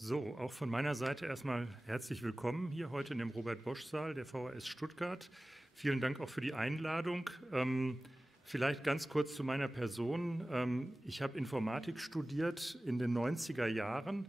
So, auch von meiner Seite erstmal herzlich willkommen hier heute in dem Robert-Bosch-Saal der VHS Stuttgart. Vielen Dank auch für die Einladung. Ähm, vielleicht ganz kurz zu meiner Person. Ähm, ich habe Informatik studiert in den 90er Jahren,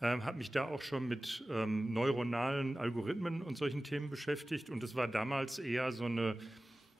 ähm, habe mich da auch schon mit ähm, neuronalen Algorithmen und solchen Themen beschäftigt und es war damals eher so eine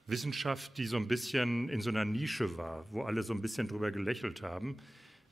Wissenschaft, die so ein bisschen in so einer Nische war, wo alle so ein bisschen drüber gelächelt haben.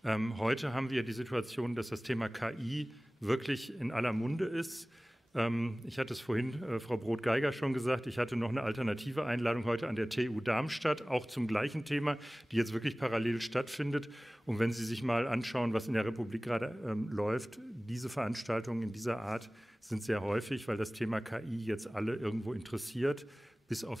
Ähm, heute haben wir die Situation, dass das Thema KI wirklich in aller Munde ist. Ähm, ich hatte es vorhin äh, Frau Brot-Geiger schon gesagt, ich hatte noch eine alternative Einladung heute an der TU Darmstadt, auch zum gleichen Thema, die jetzt wirklich parallel stattfindet. Und wenn Sie sich mal anschauen, was in der Republik gerade ähm, läuft, diese Veranstaltungen in dieser Art sind sehr häufig, weil das Thema KI jetzt alle irgendwo interessiert, bis auf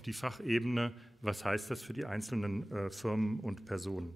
die Fachebene. Was heißt das für die einzelnen äh, Firmen und Personen?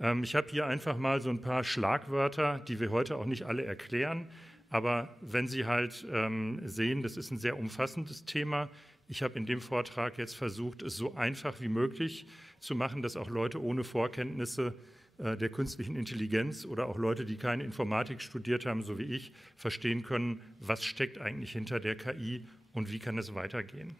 Ähm, ich habe hier einfach mal so ein paar Schlagwörter, die wir heute auch nicht alle erklären. Aber wenn Sie halt ähm, sehen, das ist ein sehr umfassendes Thema. Ich habe in dem Vortrag jetzt versucht, es so einfach wie möglich zu machen, dass auch Leute ohne Vorkenntnisse äh, der künstlichen Intelligenz oder auch Leute, die keine Informatik studiert haben, so wie ich, verstehen können, was steckt eigentlich hinter der KI und wie kann es weitergehen.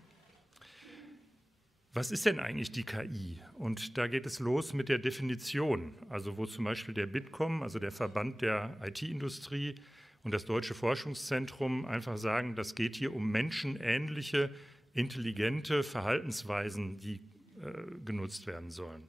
Was ist denn eigentlich die KI? Und da geht es los mit der Definition, also wo zum Beispiel der Bitkom, also der Verband der IT-Industrie und das Deutsche Forschungszentrum einfach sagen, das geht hier um menschenähnliche, intelligente Verhaltensweisen, die äh, genutzt werden sollen.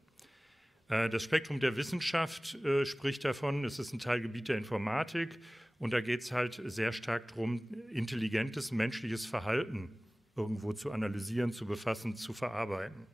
Äh, das Spektrum der Wissenschaft äh, spricht davon, es ist ein Teilgebiet der Informatik und da geht es halt sehr stark darum, intelligentes menschliches Verhalten irgendwo zu analysieren, zu befassen, zu verarbeiten.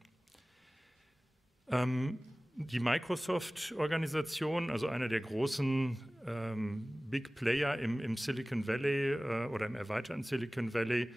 Ähm, die Microsoft-Organisation, also einer der großen ähm, Big Player im, im Silicon Valley äh, oder im erweiterten Silicon Valley,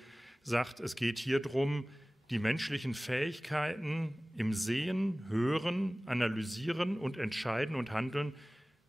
sagt, es geht hier darum, die menschlichen Fähigkeiten im Sehen, Hören, Analysieren und Entscheiden und Handeln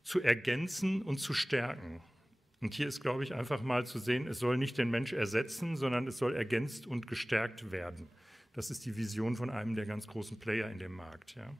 zu ergänzen und zu stärken. Und hier ist, glaube ich, einfach mal zu sehen, es soll nicht den Mensch ersetzen, sondern es soll ergänzt und gestärkt werden. Das ist die Vision von einem der ganz großen Player in dem Markt. Ja.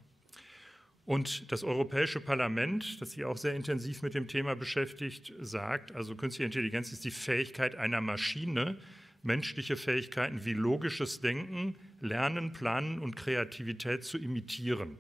Und das Europäische Parlament, das sich auch sehr intensiv mit dem Thema beschäftigt, sagt, also künstliche Intelligenz ist die Fähigkeit einer Maschine, menschliche Fähigkeiten wie logisches Denken, Lernen, Planen und Kreativität zu imitieren.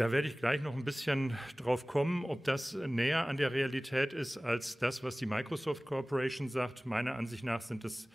Da werde ich gleich noch ein bisschen drauf kommen, ob das näher an der Realität ist als das, was die Microsoft Corporation sagt. Meiner Ansicht nach sind es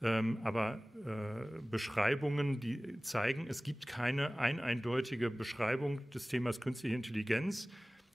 ähm, aber äh, Beschreibungen, die zeigen, es gibt keine eindeutige Beschreibung des Themas künstliche Intelligenz.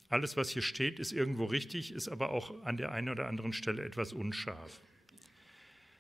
Alles, was hier steht, ist irgendwo richtig, ist aber auch an der einen oder anderen Stelle etwas unscharf.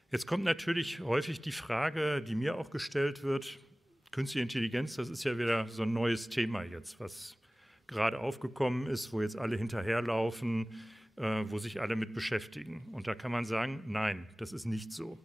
Jetzt kommt natürlich häufig die Frage, die mir auch gestellt wird, Künstliche Intelligenz, das ist ja wieder so ein neues Thema jetzt, was gerade aufgekommen ist, wo jetzt alle hinterherlaufen, äh, wo sich alle mit beschäftigen. Und da kann man sagen, nein, das ist nicht so.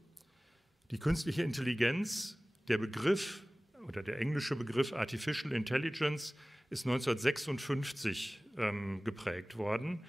Die künstliche Intelligenz, der Begriff oder der englische Begriff Artificial Intelligence ist 1956 ähm, geprägt worden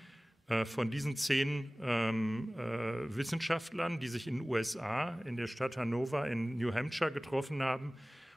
äh, von diesen zehn ähm, äh, Wissenschaftlern, die sich in den USA, in der Stadt Hannover in New Hampshire getroffen haben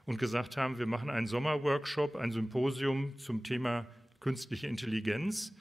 und gesagt haben, wir machen einen Sommerworkshop, ein Symposium zum Thema künstliche Intelligenz.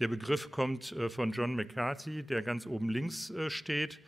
Der Begriff kommt äh, von John McCarthy, der ganz oben links äh, steht.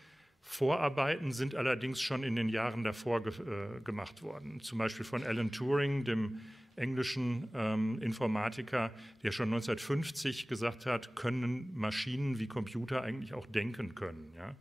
Vorarbeiten sind allerdings schon in den Jahren davor ge äh, gemacht worden. Zum Beispiel von Alan Turing, dem englischen ähm, Informatiker, der schon 1950 gesagt hat, können Maschinen wie Computer eigentlich auch denken können. Ja?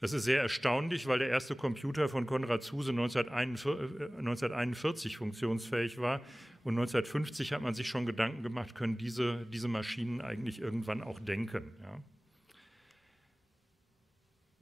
Das ist sehr erstaunlich, weil der erste Computer von Konrad Zuse 1941, funktionsfähig war und 1950 hat man sich schon Gedanken gemacht, können diese, diese Maschinen eigentlich irgendwann auch denken. Ja.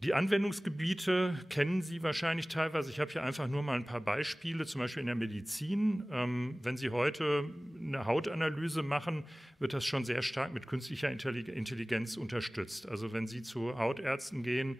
Die Anwendungsgebiete kennen Sie wahrscheinlich teilweise. Ich habe hier einfach nur mal ein paar Beispiele, zum Beispiel in der Medizin. Ähm, wenn Sie heute eine Hautanalyse machen, wird das schon sehr stark mit künstlicher Intelligenz unterstützt. Also wenn Sie zu Hautärzten gehen,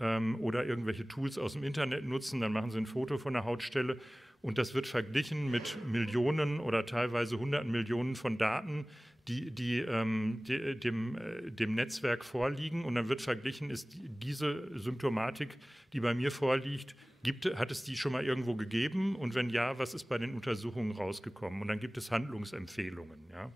ähm, oder irgendwelche Tools aus dem Internet nutzen, dann machen sie ein Foto von der Hautstelle und das wird verglichen mit Millionen oder teilweise hunderten Millionen von Daten, die, die, ähm, die dem, äh, dem Netzwerk vorliegen und dann wird verglichen, ist diese Symptomatik, die bei mir vorliegt, gibt, hat es die schon mal irgendwo gegeben und wenn ja, was ist bei den Untersuchungen rausgekommen und dann gibt es Handlungsempfehlungen. Ja.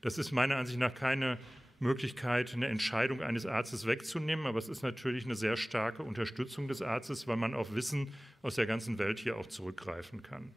Das ist meiner Ansicht nach keine Möglichkeit, eine Entscheidung eines Arztes wegzunehmen, aber es ist natürlich eine sehr starke Unterstützung des Arztes, weil man auf Wissen aus der ganzen Welt hier auch zurückgreifen kann.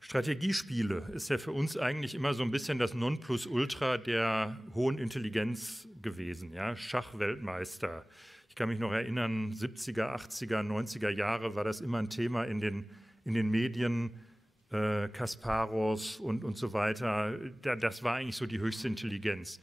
Strategiespiele ist ja für uns eigentlich immer so ein bisschen das Nonplusultra der hohen Intelligenz gewesen. Ja? Schachweltmeister. Ich kann mich noch erinnern, 70er, 80er, 90er Jahre war das immer ein Thema in den, in den Medien äh, Kasparos und, und so weiter. Da, das war eigentlich so die höchste Intelligenz.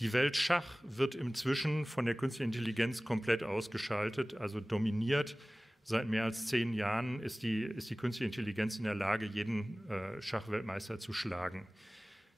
Die Welt Schach wird inzwischen von der künstlichen Intelligenz komplett ausgeschaltet, also dominiert. Seit mehr als zehn Jahren ist die, ist die künstliche Intelligenz in der Lage, jeden äh, Schachweltmeister zu schlagen.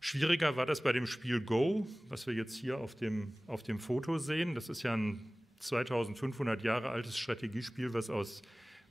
Schwieriger war das bei dem Spiel Go, was wir jetzt hier auf dem, auf dem Foto sehen. Das ist ja ein 2500 Jahre altes Strategiespiel, was aus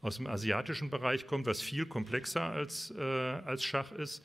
aus dem asiatischen Bereich kommt, was viel komplexer als, äh, als Schach ist.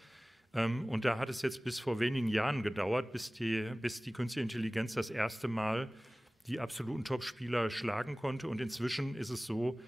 Ähm, und da hat es jetzt bis vor wenigen Jahren gedauert, bis die, bis die künstliche Intelligenz das erste Mal die absoluten Top-Spieler schlagen konnte. Und inzwischen ist es so,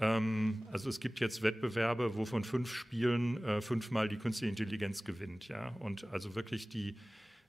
ähm, also es gibt jetzt Wettbewerbe, wo von fünf Spielen äh, fünfmal die künstliche Intelligenz gewinnt. Ja? Und also wirklich die,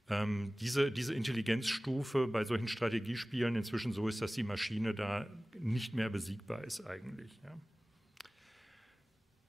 ähm, diese, diese Intelligenzstufe bei solchen Strategiespielen inzwischen so ist, dass die Maschine da nicht mehr besiegbar ist eigentlich. Ja?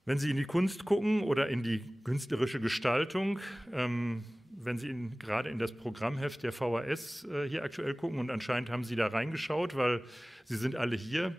Wenn Sie in die Kunst gucken oder in die künstlerische Gestaltung, ähm, wenn Sie in, gerade in das Programmheft der VHS äh, hier aktuell gucken und anscheinend haben Sie da reingeschaut, weil Sie sind alle hier.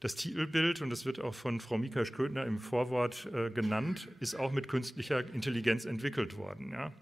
Das Titelbild, und das wird auch von Frau Mika Sködner im Vorwort äh, genannt, ist auch mit künstlicher Intelligenz entwickelt worden. Ja?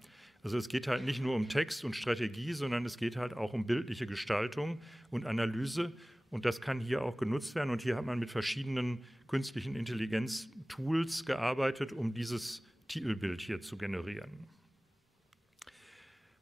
Also es geht halt nicht nur um Text und Strategie, sondern es geht halt auch um bildliche Gestaltung und Analyse. Und das kann hier auch genutzt werden. Und hier hat man mit verschiedenen künstlichen Intelligenz-Tools gearbeitet, um dieses Titelbild hier zu generieren.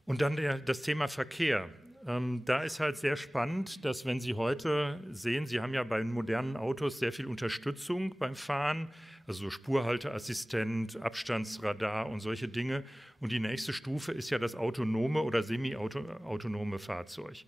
Und dann der, das Thema Verkehr. Ähm, da ist halt sehr spannend, dass wenn Sie heute sehen, Sie haben ja bei modernen Autos sehr viel Unterstützung beim Fahren, also so Spurhalteassistent, Abstandsradar und solche Dinge. Und die nächste Stufe ist ja das autonome oder semi-autonome Fahrzeug.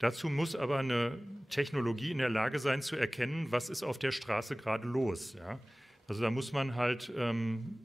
Dazu muss aber eine Technologie in der Lage sein zu erkennen, was ist auf der Straße gerade los. Ja? Also da muss man halt, ähm,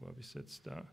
wo habe ich jetzt da?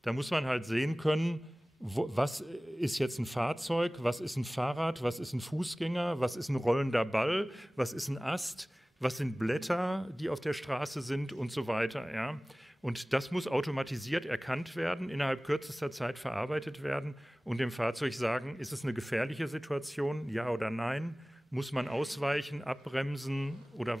Da muss man halt sehen können, wo, was ist jetzt ein Fahrzeug, was ist ein Fahrrad, was ist ein Fußgänger, was ist ein rollender Ball, was ist ein Ast, was sind Blätter, die auf der Straße sind und so weiter. Ja? Und das muss automatisiert erkannt werden, innerhalb kürzester Zeit verarbeitet werden und dem Fahrzeug sagen, ist es eine gefährliche Situation, ja oder nein? Muss man ausweichen, abbremsen oder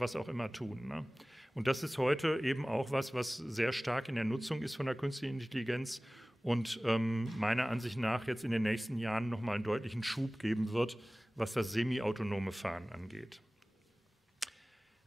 was auch immer tun? Ne? Und das ist heute eben auch was, was sehr stark in der Nutzung ist von der künstlichen Intelligenz und ähm, meiner Ansicht nach jetzt in den nächsten Jahren nochmal einen deutlichen Schub geben wird, was das semi-autonome Fahren angeht.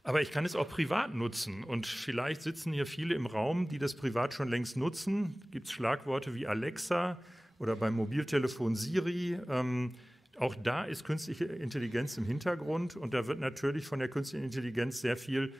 Aber ich kann es auch privat nutzen und vielleicht sitzen hier viele im Raum, die das privat schon längst nutzen. Gibt es Schlagworte wie Alexa oder beim Mobiltelefon Siri. Ähm, auch da ist künstliche Intelligenz im Hintergrund und da wird natürlich von der künstlichen Intelligenz sehr viel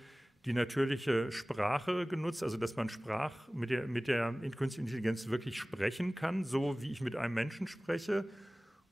die natürliche Sprache genutzt, also dass man Sprach mit der, mit der künstlichen Intelligenz wirklich sprechen kann, so wie ich mit einem Menschen spreche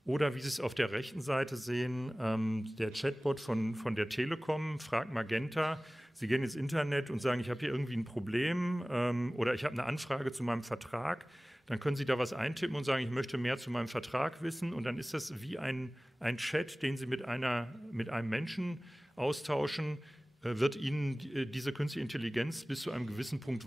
oder wie Sie es auf der rechten Seite sehen, ähm, der Chatbot von, von der Telekom fragt Magenta, Sie gehen ins Internet und sagen, ich habe hier irgendwie ein Problem ähm, oder ich habe eine Anfrage zu meinem Vertrag. Dann können Sie da was eintippen und sagen, ich möchte mehr zu meinem Vertrag wissen. Und dann ist das wie ein, ein Chat, den Sie mit, einer, mit einem Menschen austauschen, äh, wird Ihnen äh, diese künstliche Intelligenz bis zu einem gewissen Punkt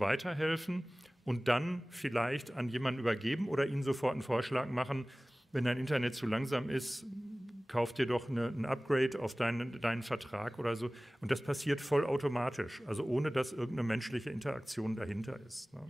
weiterhelfen und dann vielleicht an jemanden übergeben oder Ihnen sofort einen Vorschlag machen, wenn dein Internet zu langsam ist, kauf dir doch eine, ein Upgrade auf deinen, deinen Vertrag oder so. Und das passiert vollautomatisch, also ohne dass irgendeine menschliche Interaktion dahinter ist. Ne?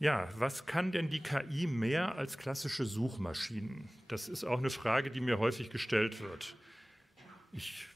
Ja, was kann denn die KI mehr als klassische Suchmaschinen? Das ist auch eine Frage, die mir häufig gestellt wird. Ich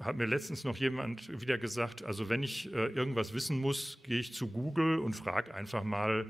habe mir letztens noch jemand wieder gesagt, also wenn ich äh, irgendwas wissen muss, gehe ich zu Google und frage einfach mal,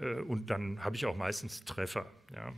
äh, und dann habe ich auch meistens Treffer. Ja,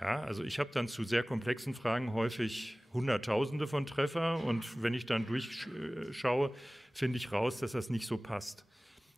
ja also ich habe dann zu sehr komplexen Fragen häufig Hunderttausende von Treffer und wenn ich dann durchschaue, finde ich raus, dass das nicht so passt.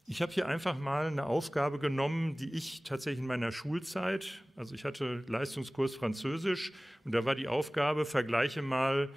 Ich habe hier einfach mal eine Aufgabe genommen, die ich tatsächlich in meiner Schulzeit, also ich hatte Leistungskurs Französisch und da war die Aufgabe, vergleiche mal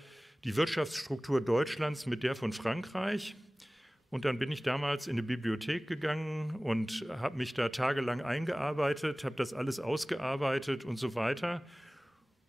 die Wirtschaftsstruktur Deutschlands mit der von Frankreich Und dann bin ich damals in eine Bibliothek gegangen und habe mich da tagelang eingearbeitet, habe das alles ausgearbeitet und so weiter.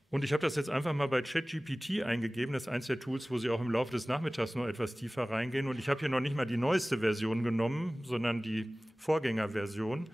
Und ich habe das jetzt einfach mal bei ChatGPT eingegeben. Das ist eines der Tools, wo Sie auch im Laufe des Nachmittags noch etwas tiefer reingehen. Und ich habe hier noch nicht mal die neueste Version genommen, sondern die Vorgängerversion.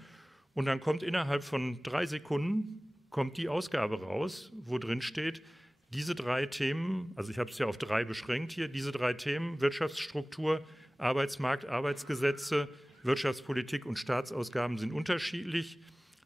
Und dann kommt innerhalb von drei Sekunden kommt die Ausgabe raus, wo drin steht, diese drei Themen, also ich habe es ja auf drei beschränkt hier, diese drei Themen, Wirtschaftsstruktur, Arbeitsmarkt, Arbeitsgesetze, Wirtschaftspolitik und Staatsausgaben sind unterschiedlich.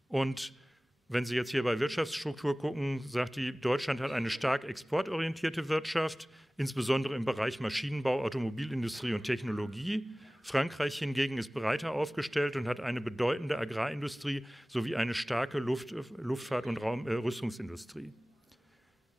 Und wenn Sie jetzt hier bei Wirtschaftsstruktur gucken, sagt die, Deutschland hat eine stark exportorientierte Wirtschaft, insbesondere im Bereich Maschinenbau, Automobilindustrie und Technologie. Frankreich hingegen ist breiter aufgestellt und hat eine bedeutende Agrarindustrie sowie eine starke Luft, Luftfahrt- und Raum, äh, Rüstungsindustrie.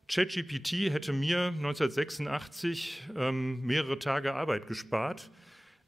ChatGPT hätte mir 1986 ähm, mehrere Tage Arbeit gespart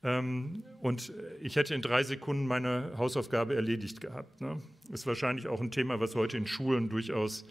ähm, und ich hätte in drei Sekunden meine Hausaufgabe erledigt gehabt. Ne? Ist wahrscheinlich auch ein Thema, was heute in Schulen durchaus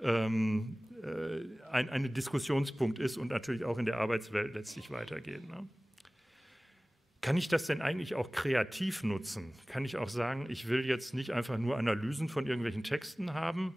ähm, äh, ein eine Diskussionspunkt ist und natürlich auch in der Arbeitswelt letztlich weitergeht. Ne? Kann ich das denn eigentlich auch kreativ nutzen? Kann ich auch sagen, ich will jetzt nicht einfach nur Analysen von irgendwelchen Texten haben,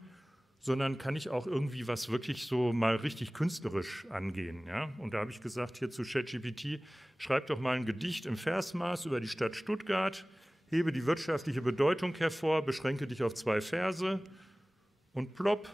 sondern kann ich auch irgendwie was wirklich so mal richtig künstlerisch angehen. Ja? Und da habe ich gesagt, hier zu ChatGPT, schreib doch mal ein Gedicht im Versmaß über die Stadt Stuttgart, hebe die wirtschaftliche Bedeutung hervor, beschränke dich auf zwei Verse und plopp,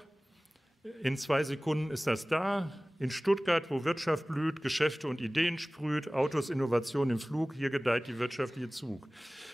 in zwei Sekunden ist das da. In Stuttgart, wo Wirtschaft blüht, Geschäfte und Ideen sprüht, Autos, Innovation im Flug, hier gedeiht die wirtschaftliche Zug.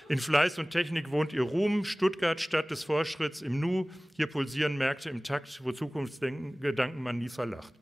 In Fleiß und Technik wohnt ihr Ruhm, Stuttgart, Stadt des Fortschritts im Nu, hier pulsieren Märkte im Takt, wo Zukunftsgedanken man nie verlacht.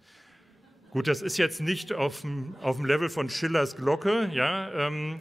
Gut, das ist jetzt nicht auf dem, auf dem Level von Schillers Glocke, ja, ähm,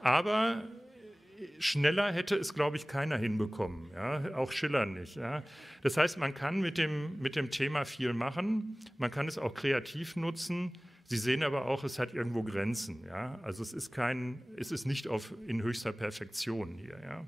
aber schneller hätte es, glaube ich, keiner hinbekommen, ja, auch Schiller nicht. Ja. Das heißt, man kann mit dem, mit dem Thema viel machen, man kann es auch kreativ nutzen. Sie sehen aber auch, es hat irgendwo Grenzen. Ja. Also es ist, kein, es ist nicht auf, in höchster Perfektion hier. Ja.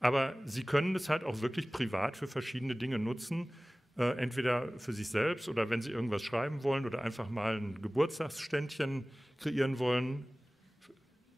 Aber Sie können es halt auch wirklich privat für verschiedene Dinge nutzen, äh, entweder für sich selbst oder wenn Sie irgendwas schreiben wollen oder einfach mal ein Geburtstagsständchen kreieren wollen,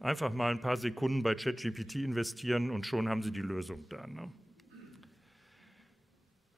Einfach mal ein paar Sekunden bei ChatGPT investieren und schon haben Sie die Lösung da. Ne?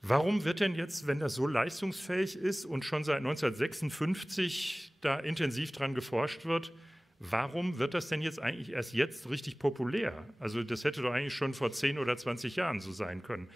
Warum wird denn jetzt, wenn das so leistungsfähig ist und schon seit 1956 da intensiv dran geforscht wird, warum wird das denn jetzt eigentlich erst jetzt richtig populär? Also das hätte doch eigentlich schon vor 10 oder 20 Jahren so sein können.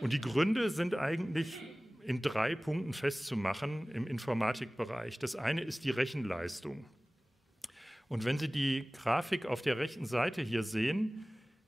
Und die Gründe sind eigentlich in drei Punkten festzumachen im Informatikbereich. Das eine ist die Rechenleistung. Und wenn Sie die Grafik auf der rechten Seite hier sehen,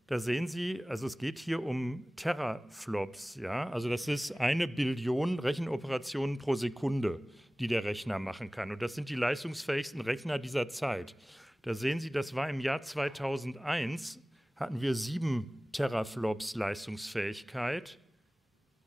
da sehen Sie, also es geht hier um Teraflops. Ja? Also das ist eine Billion Rechenoperationen pro Sekunde, die der Rechner machen kann. Und das sind die leistungsfähigsten Rechner dieser Zeit. Da sehen Sie, das war im Jahr 2001, hatten wir sieben Teraflops Leistungsfähigkeit.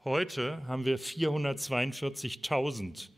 Heute haben wir 442.000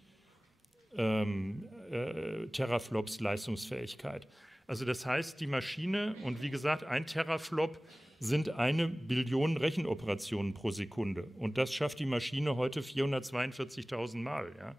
ähm, äh, Teraflops Leistungsfähigkeit. Also das heißt, die Maschine, und wie gesagt, ein Teraflop sind eine Billion Rechenoperationen pro Sekunde. Und das schafft die Maschine heute 442.000 Mal. Ja.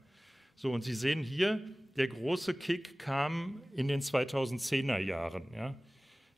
So, und Sie sehen hier, der große Kick kam in den 2010er Jahren. Ja.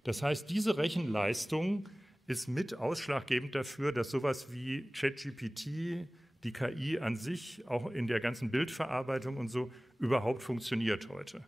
Das heißt, diese Rechenleistung ist mit ausschlaggebend dafür, dass sowas wie ChatGPT, die KI an sich, auch in der ganzen Bildverarbeitung und so, überhaupt funktioniert heute.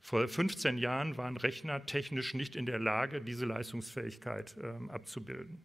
Vor 15 Jahren waren Rechner technisch nicht in der Lage, diese Leistungsfähigkeit äh, abzubilden.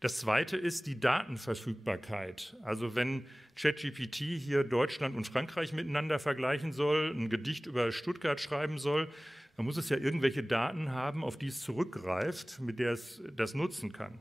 Das zweite ist die Datenverfügbarkeit. Also wenn ChatGPT hier Deutschland und Frankreich miteinander vergleichen soll, ein Gedicht über Stuttgart schreiben soll, dann muss es ja irgendwelche Daten haben, auf die es zurückgreift, mit der es das nutzen kann.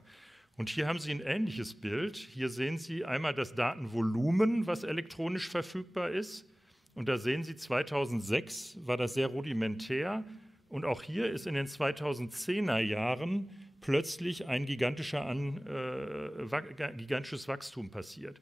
Und hier haben Sie ein ähnliches Bild. Hier sehen Sie einmal das Datenvolumen, was elektronisch verfügbar ist. Und da sehen Sie, 2006 war das sehr rudimentär. Und auch hier ist in den 2010er Jahren plötzlich ein An, äh, gigantisches Wachstum passiert.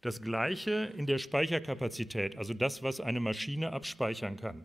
Das gleiche in der Speicherkapazität, also das, was eine Maschine abspeichern kann.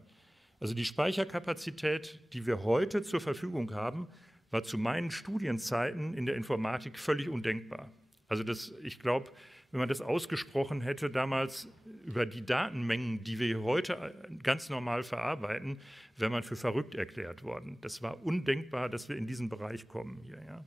Also die Speicherkapazität, die wir heute zur Verfügung haben, war zu meinen Studienzeiten in der Informatik völlig undenkbar. Also das, ich glaube, wenn man das ausgesprochen hätte damals über die Datenmengen, die wir heute äh, ganz normal verarbeiten, wäre man für verrückt erklärt worden. Das war undenkbar, dass wir in diesen Bereich kommen hier. Ja.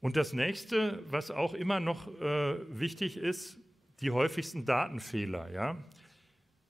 Und das nächste, was auch immer noch äh, wichtig ist, die häufigsten Datenfehler. Ja.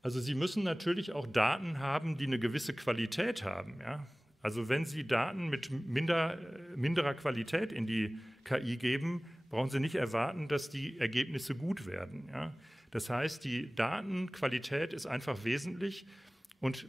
Also Sie müssen natürlich auch Daten haben, die eine gewisse Qualität haben. Ja. Also wenn Sie Daten mit minder, minderer Qualität in die KI geben, brauchen Sie nicht erwarten, dass die Ergebnisse gut werden. Ja. Das heißt, die Datenqualität ist einfach wesentlich und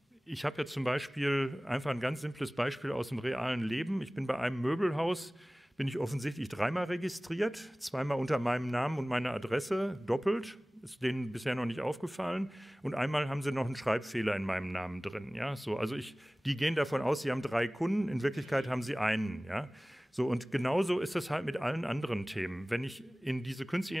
ich habe jetzt zum Beispiel einfach ein ganz simples Beispiel aus dem realen Leben. Ich bin bei einem Möbelhaus, bin ich offensichtlich dreimal registriert, zweimal unter meinem Namen und meiner Adresse, doppelt, ist denen bisher noch nicht aufgefallen. Und einmal haben sie noch einen Schreibfehler in meinem Namen drin. Ja, so, also ich, die gehen davon aus, sie haben drei Kunden, in Wirklichkeit haben sie einen. Ja. So, und genauso ist es halt mit allen anderen Themen. Wenn ich in diese künstliche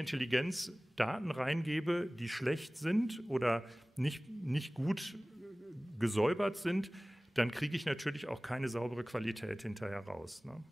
Intelligenz Daten reingebe, die schlecht sind oder nicht, nicht gut gesäubert sind, dann kriege ich natürlich auch keine saubere Qualität hinterher raus. Ne?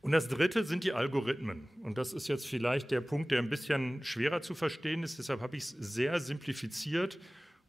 Und das Dritte sind die Algorithmen. Und das ist jetzt vielleicht der Punkt, der ein bisschen schwerer zu verstehen ist. Deshalb habe ich es sehr simplifiziert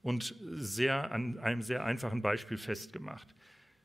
und sehr an einem sehr einfachen Beispiel festgemacht.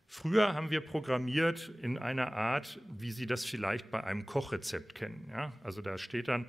Früher haben wir programmiert in einer Art, wie Sie das vielleicht bei einem Kochrezept kennen. Ja? Also da steht dann,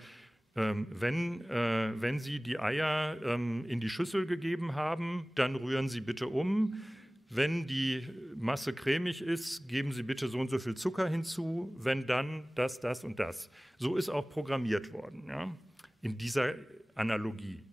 ähm, wenn, äh, wenn Sie die Eier ähm, in die Schüssel gegeben haben, dann rühren Sie bitte um. Wenn die Masse cremig ist, geben Sie bitte so und so viel Zucker hinzu. Wenn dann das, das und das. So ist auch programmiert worden, ja? in dieser Analogie.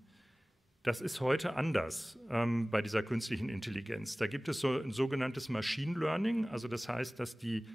Das ist heute anders ähm, bei dieser künstlichen Intelligenz. Da gibt es so ein sogenanntes Machine Learning, also das heißt, dass, die,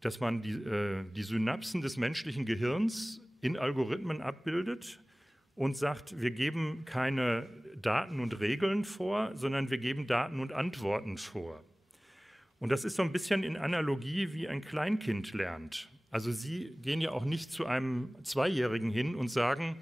dass man die, äh, die Synapsen des menschlichen Gehirns in Algorithmen abbildet und sagt, wir geben keine Daten und Regeln vor, sondern wir geben Daten und Antworten vor. Und das ist so ein bisschen in Analogie, wie ein Kleinkind lernt. Also Sie gehen ja auch nicht zu einem Zweijährigen hin und sagen,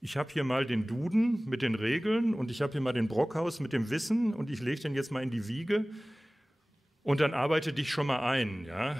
ich habe hier mal den Duden mit den Regeln und ich habe hier mal den Brockhaus mit dem Wissen und ich lege den jetzt mal in die Wiege und dann arbeite dich schon mal ein. Ja?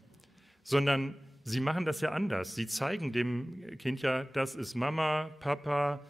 Sondern Sie machen das ja anders. Sie zeigen dem Kind ja, das ist Mama, Papa,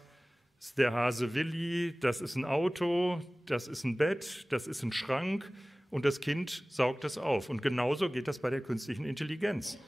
ist der Hase Willi, das ist ein Auto, das ist ein Bett, das ist ein Schrank und das Kind saugt das auf. Und genauso geht das bei der künstlichen Intelligenz.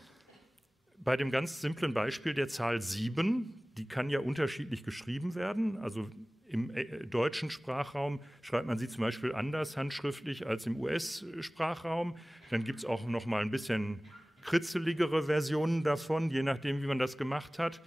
Bei dem ganz simplen Beispiel der Zahl 7, die kann ja unterschiedlich geschrieben werden. Also im äh, deutschen Sprachraum schreibt man sie zum Beispiel anders handschriftlich als im US-Sprachraum. Dann gibt es auch noch mal ein bisschen kritzeligere Versionen davon, je nachdem, wie man das gemacht hat.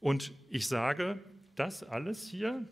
Und ich sage, das alles hier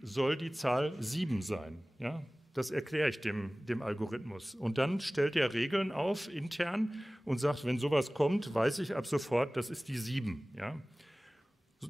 soll die Zahl 7 sein. Ja? Das erkläre ich dem, dem Algorithmus. Und dann stellt er Regeln auf intern und sagt, wenn sowas kommt, weiß ich ab sofort, das ist die 7. Ja?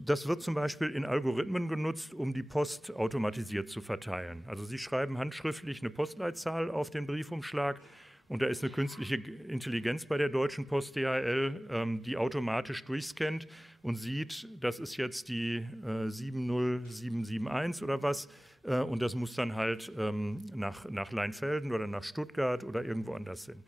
Das wird zum Beispiel in Algorithmen genutzt, um die Post automatisiert zu verteilen. Also Sie schreiben handschriftlich eine Postleitzahl auf den Briefumschlag und da ist eine künstliche Intelligenz bei der Deutschen Post DHL, ähm, die automatisch durchscannt und sieht, das ist jetzt die äh, 70771 oder was. Äh, und das muss dann halt ähm, nach, nach Leinfelden oder nach Stuttgart oder irgendwo anders hin.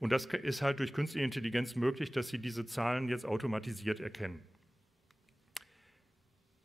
Und das ist halt durch künstliche Intelligenz möglich, dass sie diese Zahlen jetzt automatisiert erkennen.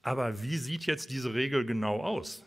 Aber wie sieht jetzt diese Regel genau aus?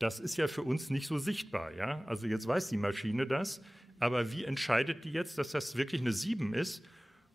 Das ist ja für uns nicht so sichtbar. Ja? Also jetzt weiß die Maschine das, aber wie entscheidet die jetzt, dass das wirklich eine 7 ist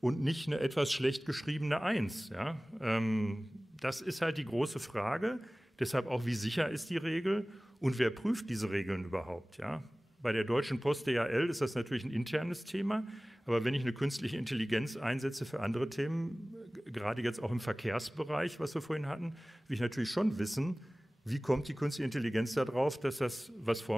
und nicht eine etwas schlecht geschriebene 1? Ja? Ähm, das ist halt die große Frage. Deshalb auch, wie sicher ist die Regel und wer prüft diese Regeln überhaupt? Ja? Bei der Deutschen Post DHL ist das natürlich ein internes Thema, aber wenn ich eine künstliche Intelligenz einsetze für andere Themen, gerade jetzt auch im Verkehrsbereich, was wir vorhin hatten, will ich natürlich schon wissen, wie kommt die künstliche Intelligenz darauf, dass das, was vor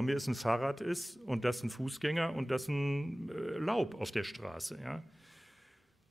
mir ist, ein Fahrrad ist und das ein Fußgänger und das ein äh, Laub auf der Straße? Ja?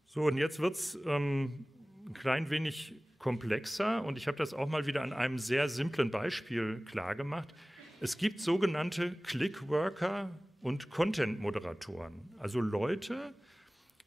So, und jetzt wird es ähm, ein klein wenig komplexer und ich habe das auch mal wieder an einem sehr simplen Beispiel klargemacht. Es gibt sogenannte Clickworker und Content-Moderatoren, also Leute,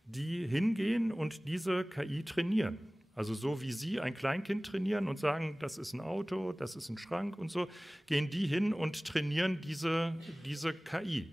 die hingehen und diese KI trainieren. Also so wie Sie ein Kleinkind trainieren und sagen, das ist ein Auto, das ist ein Schrank und so, gehen die hin und trainieren diese, diese KI.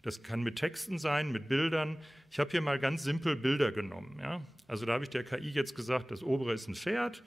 Das kann mit Texten sein, mit Bildern. Ich habe hier mal ganz simpel Bilder genommen. Ja? Also da habe ich der KI jetzt gesagt, das obere ist ein Pferd.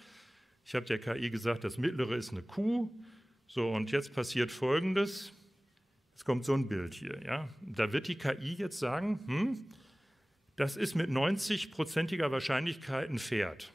Ich habe der KI gesagt, das mittlere ist eine Kuh. So, und jetzt passiert Folgendes. Jetzt kommt so ein Bild hier. Ja? Da wird die KI jetzt sagen, hm, das ist mit 90-prozentiger Wahrscheinlichkeit ein Pferd.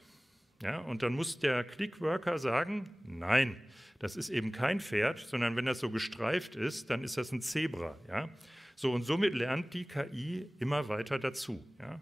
Ja? Und dann muss der Clickworker sagen, nein, das ist eben kein Pferd, sondern wenn das so gestreift ist, dann ist das ein Zebra. Ja? So, und somit lernt die KI immer weiter dazu. Ja?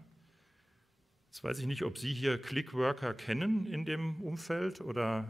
Jetzt weiß ich nicht, ob Sie hier Clickworker kennen in dem Umfeld oder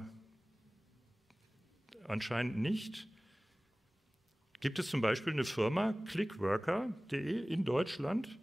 anscheinend nicht. Gibt es zum Beispiel eine Firma, clickworker.de in Deutschland,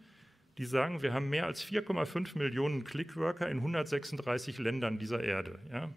die sagen, wir haben mehr als 4,5 Millionen Clickworker in 136 Ländern dieser Erde. Ja?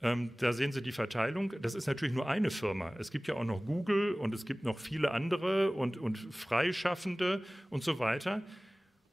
Ähm, da sehen Sie die Verteilung. Das ist natürlich nur eine Firma. Es gibt ja auch noch Google und es gibt noch viele andere und, und Freischaffende und so weiter.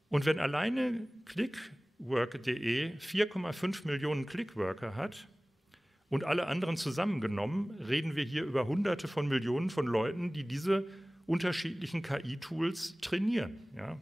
Und wenn alleine Clickwork.de 4,5 Millionen Clickworker hat und alle anderen zusammengenommen, reden wir hier über Hunderte von Millionen von Leuten, die diese unterschiedlichen KI-Tools trainieren. Ja?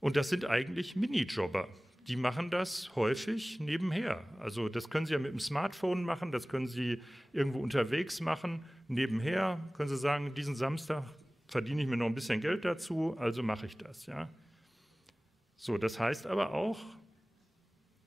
Und das sind eigentlich Minijobber. Die machen das häufig nebenher. Also das können Sie ja mit dem Smartphone machen, das können Sie irgendwo unterwegs machen. Nebenher können Sie sagen, diesen Samstag verdiene ich mir noch ein bisschen Geld dazu, also mache ich das. Ja? So, das heißt aber auch,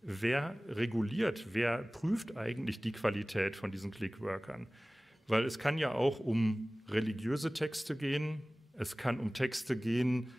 wer reguliert, wer prüft eigentlich die Qualität von diesen Clickworkern? Weil es kann ja auch um religiöse Texte gehen, es kann um Texte gehen,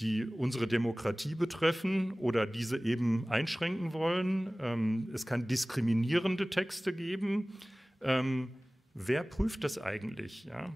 die unsere Demokratie betreffen oder diese eben einschränken wollen. Ähm, es kann diskriminierende Texte geben. Ähm, wer prüft das eigentlich? Ja?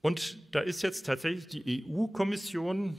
Und da ist jetzt tatsächlich die EU-Kommission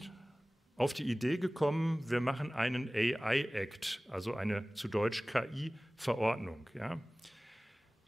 auf die Idee gekommen, wir machen einen AI-Act, also eine zu Deutsch KI-Verordnung. Ja.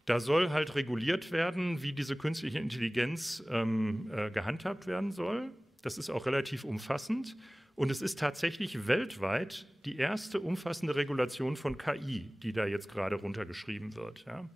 Da soll halt reguliert werden, wie diese künstliche Intelligenz ähm, äh, gehandhabt werden soll. Das ist auch relativ umfassend. Und es ist tatsächlich weltweit die erste umfassende Regulation von KI, die da jetzt gerade runtergeschrieben wird. Ja.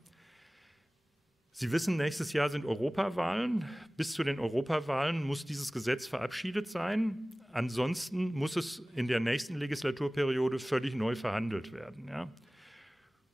Sie wissen, nächstes Jahr sind Europawahlen. Bis zu den Europawahlen muss dieses Gesetz verabschiedet sein. Ansonsten muss es in der nächsten Legislaturperiode völlig neu verhandelt werden. Ja?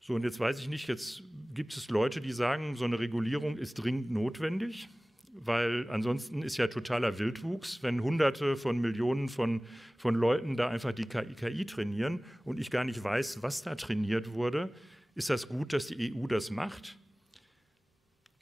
So, und jetzt weiß ich nicht, jetzt gibt es Leute, die sagen, so eine Regulierung ist dringend notwendig, weil ansonsten ist ja totaler Wildwuchs, wenn Hunderte von Millionen von, von Leuten da einfach die KI, KI trainieren und ich gar nicht weiß, was da trainiert wurde. Ist das gut, dass die EU das macht?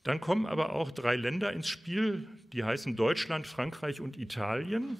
Dann kommen aber auch drei Länder ins Spiel, die heißen Deutschland, Frankreich und Italien.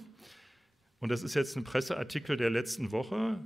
Und das ist jetzt ein Presseartikel der letzten Woche,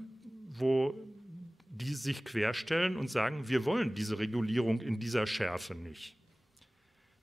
wo die sich querstellen und sagen, wir wollen diese Regulierung in dieser Schärfe nicht.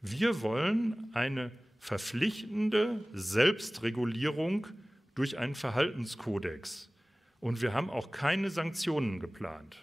Wir wollen eine verpflichtende Selbstregulierung durch einen Verhaltenskodex. Und wir haben auch keine Sanktionen geplant.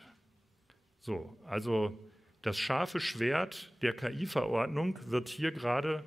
So, also das scharfe Schwert der KI-Verordnung wird hier gerade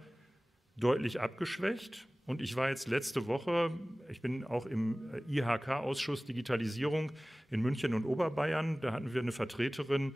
deutlich abgeschwächt. Und ich war jetzt letzte Woche, ich bin auch im IHK-Ausschuss Digitalisierung in München und Oberbayern. Da hatten wir eine Vertreterin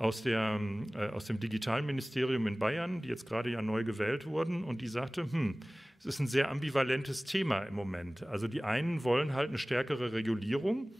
aus, der, äh, aus dem Digitalministerium in Bayern, die jetzt gerade ja neu gewählt wurden. Und die sagte, hm, es ist ein sehr ambivalentes Thema im Moment. Also die einen wollen halt eine stärkere Regulierung,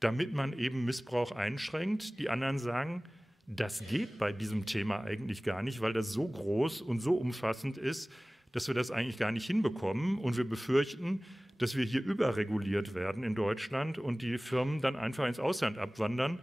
damit man eben Missbrauch einschränkt. Die anderen sagen, das geht bei diesem Thema eigentlich gar nicht, weil das so groß und so umfassend ist, dass wir das eigentlich gar nicht hinbekommen. Und wir befürchten, dass wir hier überreguliert werden in Deutschland und die Firmen dann einfach ins Ausland abwandern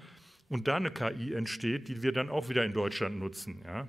und da eine KI entsteht, die wir dann auch wieder in Deutschland nutzen. Ja.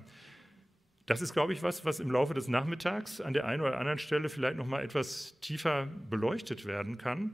Das ist, glaube ich, was, was im Laufe des Nachmittags an der einen oder anderen Stelle vielleicht noch mal etwas tiefer beleuchtet werden kann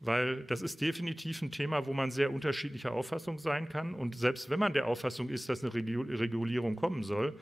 weil das ist definitiv ein Thema, wo man sehr unterschiedlicher Auffassung sein kann. Und selbst wenn man der Auffassung ist, dass eine Regulierung kommen soll,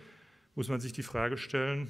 muss man sich die Frage stellen,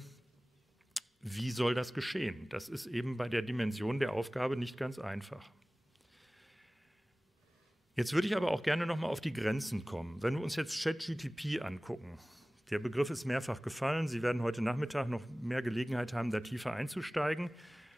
wie soll das geschehen? Das ist eben bei der Dimension der Aufgabe nicht ganz einfach. Jetzt würde ich aber auch gerne noch mal auf die Grenzen kommen. Wenn wir uns jetzt ChatGTP angucken, der Begriff ist mehrfach gefallen. Sie werden heute Nachmittag noch mehr Gelegenheit haben, da tiefer einzusteigen.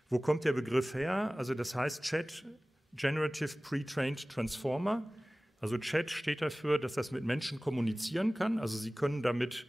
Wo kommt der Begriff her? Also das heißt Chat Generative Pre-Trained Transformer. Also Chat steht dafür, dass das mit Menschen kommunizieren kann. Also Sie können damit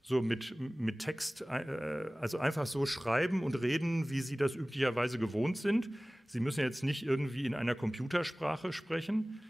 so mit, mit Text, äh, also einfach so schreiben und reden, wie Sie das üblicherweise gewohnt sind. Sie müssen jetzt nicht irgendwie in einer Computersprache sprechen.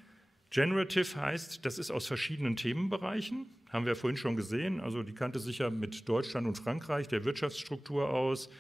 Generative heißt, das ist aus verschiedenen Themenbereichen, haben wir vorhin schon gesehen. Also die kannte sich ja mit Deutschland und Frankreich, der Wirtschaftsstruktur aus,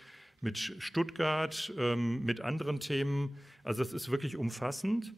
mit Stuttgart, ähm, mit anderen Themen. Also das ist wirklich umfassend.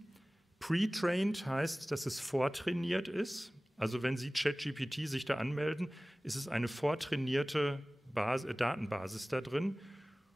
Pre-trained heißt, dass es vortrainiert ist. Also wenn Sie ChatGPT sich da anmelden, ist es eine vortrainierte Bas äh, Datenbasis da drin.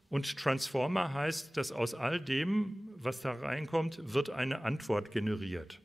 Und Transformer heißt, dass aus all dem, was da reinkommt, wird eine Antwort generiert.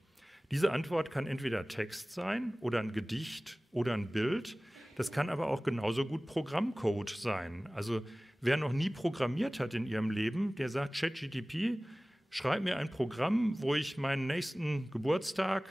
Diese Antwort kann entweder Text sein oder ein Gedicht oder ein Bild. Das kann aber auch genauso gut Programmcode sein. Also wer noch nie programmiert hat in ihrem Leben, der sagt, ChatGTP, schreib mir ein Programm, wo ich meinen nächsten Geburtstag,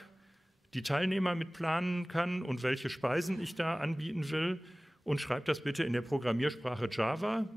die Teilnehmer mitplanen kann und welche Speisen ich da anbieten will und schreib das bitte in der Programmiersprache Java.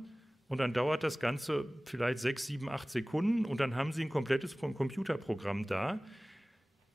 Und dann dauert das Ganze vielleicht sechs, sieben, acht Sekunden und dann haben Sie ein komplettes Computerprogramm da,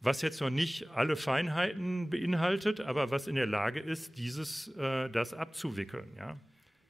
was jetzt noch nicht alle Feinheiten beinhaltet, aber was in der Lage ist, dieses, äh, das abzuwickeln. Ja?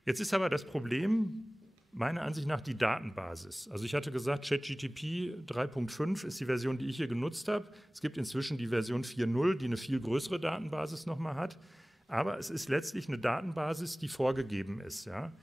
Jetzt ist aber das Problem, meiner Ansicht nach, die Datenbasis. Also ich hatte gesagt, ChatGTP 3.5 ist die Version, die ich hier genutzt habe. Es gibt inzwischen die Version 4.0, die eine viel größere Datenbasis nochmal hat. Aber es ist letztlich eine Datenbasis, die vorgegeben ist. Ja?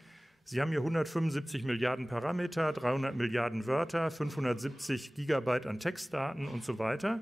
Sie haben hier 175 Milliarden Parameter, 300 Milliarden Wörter, 570 Gigabyte an Textdaten und so weiter.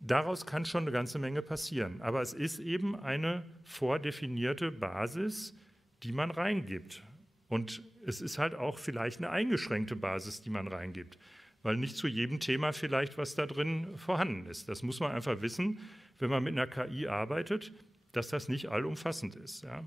Daraus kann schon eine ganze Menge passieren. Aber es ist eben eine vordefinierte Basis, die man reingibt. Und es ist halt auch vielleicht eine eingeschränkte Basis, die man reingibt, weil nicht zu jedem Thema vielleicht was da drin vorhanden ist. Das muss man einfach wissen, wenn man mit einer KI arbeitet, dass das nicht allumfassend ist. Ja.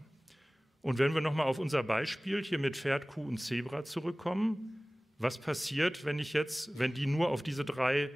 Und wenn wir nochmal auf unser Beispiel hier mit Pferd, Kuh und Zebra zurückkommen, was passiert, wenn ich jetzt, wenn die nur auf diese drei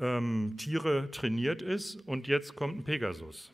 ähm, Tiere trainiert ist und jetzt kommt ein Pegasus.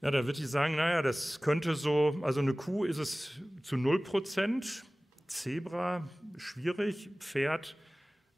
Ja, da würde ich sagen, naja, das könnte so, also eine Kuh ist es zu 0 Prozent, Zebra schwierig, Pferd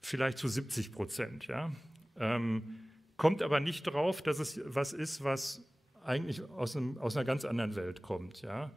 vielleicht zu 70 Prozent. Ja? Ähm, kommt aber nicht drauf, dass es was ist, was eigentlich aus, einem, aus einer ganz anderen Welt kommt. Ja?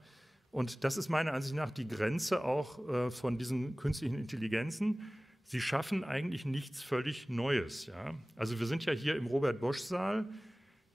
Und das ist meiner Ansicht nach die Grenze auch äh, von diesen künstlichen Intelligenzen sie schaffen eigentlich nichts völlig Neues. Ja? Also wir sind ja hier im Robert Bosch-Saal.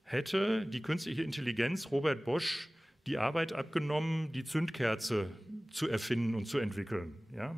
Hätte die künstliche Intelligenz Robert Bosch die Arbeit abgenommen, die Zündkerze zu erfinden und zu entwickeln? Ja,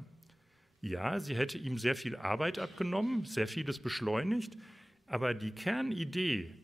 ja sie hätte ihm sehr viel Arbeit abgenommen, sehr vieles beschleunigt, aber die Kernidee,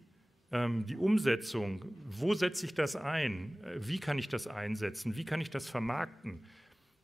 ähm, die Umsetzung, wo setze ich das ein, äh, wie kann ich das einsetzen, wie kann ich das vermarkten,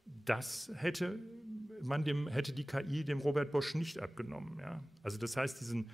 das hätte man dem, hätte die KI dem Robert Bosch nicht abgenommen. Ja? Also das heißt, diesen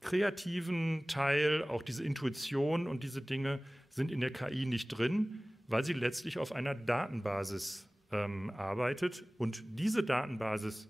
kreativen Teil, auch diese Intuition und diese Dinge sind in der KI nicht drin, weil sie letztlich auf einer Datenbasis ähm, arbeitet und diese Datenbasis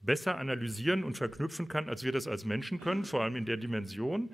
besser analysieren und verknüpfen kann, als wir das als Menschen können, vor allem in der Dimension.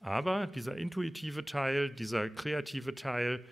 Aber dieser intuitive Teil, dieser kreative Teil,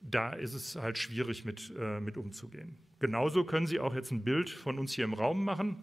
da ist es halt schwierig mit, äh, mit umzugehen. Genauso können Sie auch jetzt ein Bild von uns hier im Raum machen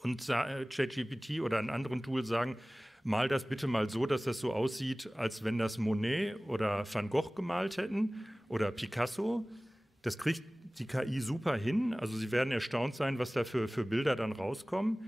und äh, ChatGPT oder einem anderen Tool sagen, mal das bitte mal so, dass das so aussieht, als wenn das Monet oder Van Gogh gemalt hätten oder Picasso. Das kriegt die KI super hin. Also Sie werden erstaunt sein, was da für, für Bilder dann rauskommen.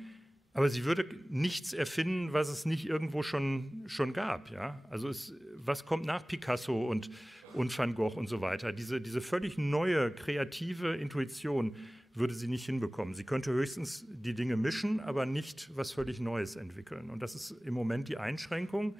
Aber sie würde nichts erfinden, was es nicht irgendwo schon, schon gab. Ja? Also es, was kommt nach Picasso und und Van Gogh und so weiter. Diese, diese völlig neue, kreative Intuition würde sie nicht hinbekommen. Sie könnte höchstens die Dinge mischen, aber nicht was völlig Neues entwickeln. Und das ist im Moment die Einschränkung.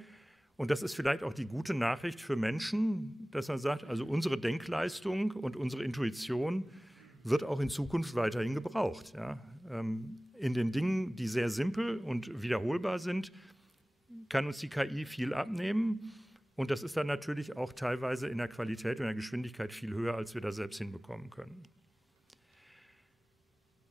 Und das ist vielleicht auch die gute Nachricht für Menschen, dass man sagt, also unsere Denkleistung und unsere Intuition wird auch in Zukunft weiterhin gebraucht. Ja. Ähm, in den Dingen, die sehr simpel und wiederholbar sind, kann uns die KI viel abnehmen. Und das ist dann natürlich auch teilweise in der Qualität und der Geschwindigkeit viel höher, als wir da selbst hinbekommen können.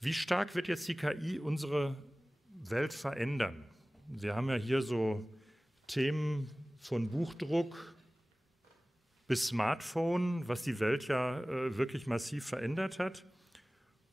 Wie stark wird jetzt die KI unsere Welt verändern? Wir haben ja hier so Themen von Buchdruck bis Smartphone, was die Welt ja äh, wirklich massiv verändert hat.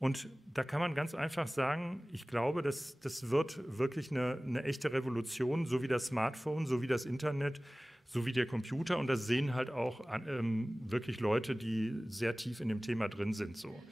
Und da kann man ganz einfach sagen, ich glaube, das, das wird wirklich eine, eine echte Revolution, so wie das Smartphone, so wie das Internet, sowie der Computer. Und das sehen halt auch ähm, wirklich Leute, die sehr tief in dem Thema drin sind. So.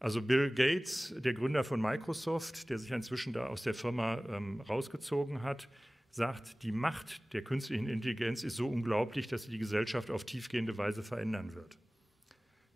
Also Bill Gates, der Gründer von Microsoft, der sich inzwischen da aus der Firma ähm, rausgezogen hat, sagt, die Macht der künstlichen Intelligenz ist so unglaublich, dass sie die Gesellschaft auf tiefgehende Weise verändern wird.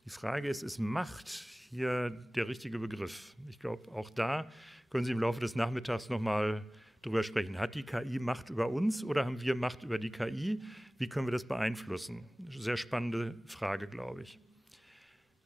Die Frage ist, ist Macht hier der richtige Begriff? Ich glaube, auch da können Sie im Laufe des Nachmittags nochmal drüber sprechen. Hat die KI Macht über uns oder haben wir Macht über die KI? Wie können wir das beeinflussen? Sehr spannende Frage, glaube ich.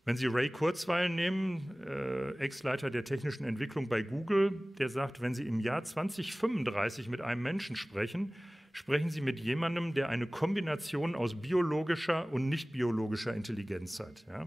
Wenn Sie Ray Kurzweil nehmen, äh, Ex-Leiter der technischen Entwicklung bei Google, der sagt, wenn Sie im Jahr 2035 mit einem Menschen sprechen, sprechen Sie mit jemandem, der eine Kombination aus biologischer und nicht biologischer Intelligenz hat. Ja?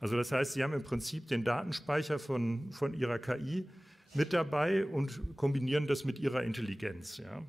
Also das heißt, Sie haben im Prinzip den Datenspeicher von, von Ihrer KI mit dabei und kombinieren das mit Ihrer Intelligenz. Ja?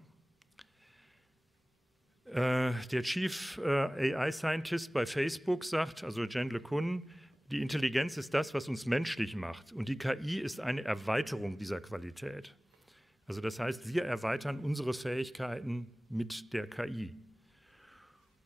Äh, der Chief äh, AI Scientist bei Facebook sagt, also Jen LeCun, die Intelligenz ist das, was uns menschlich macht und die KI ist eine Erweiterung dieser Qualität. Also das heißt, wir erweitern unsere Fähigkeiten mit der KI.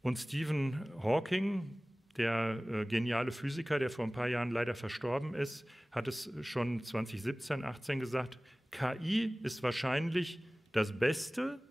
Und Stephen Hawking, der äh, geniale Physiker, der vor ein paar Jahren leider verstorben ist, hat es schon 2017, 18 gesagt, KI ist wahrscheinlich das Beste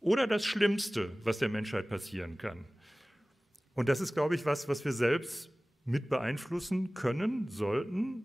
oder das Schlimmste, was der Menschheit passieren kann. Und das ist, glaube ich, was, was wir selbst mit beeinflussen können, sollten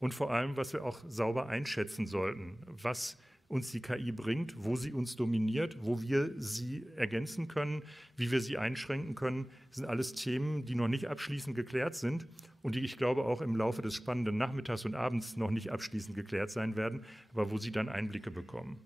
und vor allem, was wir auch sauber einschätzen sollten, was uns die KI bringt, wo sie uns dominiert, wo wir sie ergänzen können, wie wir sie einschränken können, sind alles Themen, die noch nicht abschließend geklärt sind und die ich glaube auch im Laufe des spannenden Nachmittags und Abends noch nicht abschließend geklärt sein werden, aber wo Sie dann Einblicke bekommen.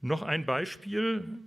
Noch ein Beispiel,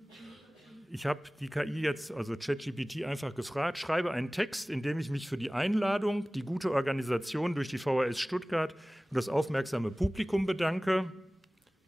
ich habe die KI jetzt, also ChatGPT, einfach gefragt, schreibe einen Text, in dem ich mich für die Einladung, die gute Organisation durch die VHS Stuttgart und das aufmerksame Publikum bedanke.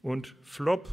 Und flop,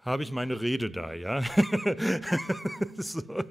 habe ich meine Rede da, ja. so.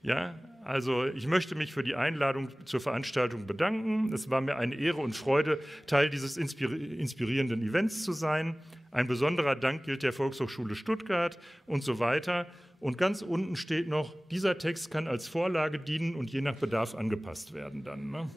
Ja, also ich möchte mich für die Einladung zur Veranstaltung bedanken. Es war mir eine Ehre und Freude, Teil dieses inspirierenden Events zu sein. Ein besonderer Dank gilt der Volkshochschule Stuttgart und so weiter. Und ganz unten steht noch, dieser Text kann als Vorlage dienen und je nach Bedarf angepasst werden dann. Ne?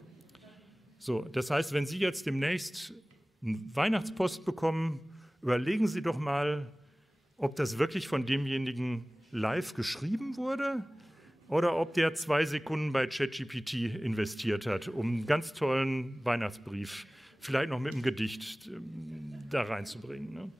So, das heißt, wenn Sie jetzt demnächst einen Weihnachtspost bekommen, überlegen Sie doch mal, ob das wirklich von demjenigen live geschrieben wurde oder ob der zwei Sekunden bei ChatGPT investiert hat, um einen ganz tollen Weihnachtsbrief, vielleicht noch mit einem Gedicht, ähm, da reinzubringen. Ne?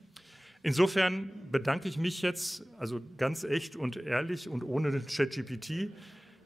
Insofern bedanke ich mich jetzt, also ganz echt und ehrlich und ohne ChatGPT,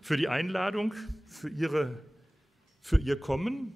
für die Einladung, für, ihre, für Ihr Kommen,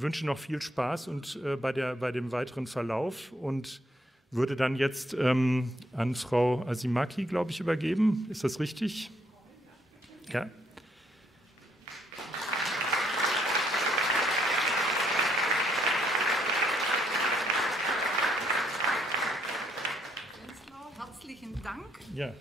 wünsche noch viel Spaß und äh, bei, der, bei dem weiteren Verlauf und würde dann jetzt ähm, an Frau Asimaki, glaube ich, übergeben. Ist das richtig? Ja. Herzlichen Dank. Ja,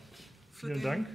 vielen Dank.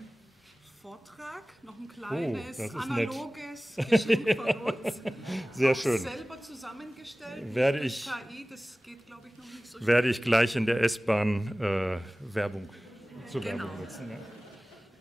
Noch ein kleines oh, analoges Geschenk von uns. Sehr schön. Selber zusammengestellt. Werde ich, KI, das geht, glaube ich, noch nicht so Werde ich gleich in der S-Bahn äh, Werbung zur genau. Werbung nutzen. Ja.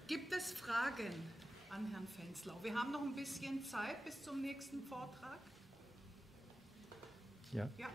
Gibt es Fragen? an Herrn Fenslau. Wir haben noch ein bisschen Zeit bis zum nächsten Vortrag. Ja. ja.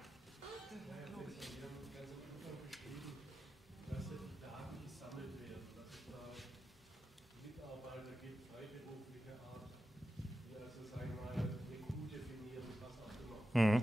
Mhm.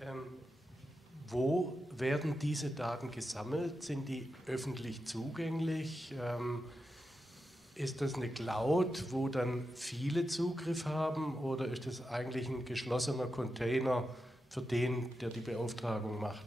Ähm, wo werden diese Daten gesammelt? Sind die öffentlich zugänglich? Ähm, ist das eine Cloud, wo dann viele Zugriff haben oder ist das eigentlich ein geschlossener Container für den, der die Beauftragung macht?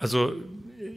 Also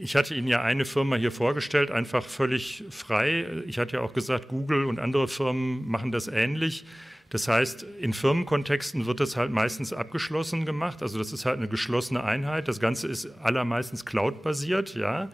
ich hatte Ihnen ja eine Firma hier vorgestellt, einfach völlig frei. Ich hatte ja auch gesagt, Google und andere Firmen machen das ähnlich. Das heißt, in Firmenkontexten wird das halt meistens abgeschlossen gemacht. Also das ist halt eine geschlossene Einheit. Das Ganze ist allermeistens cloud-basiert, ja.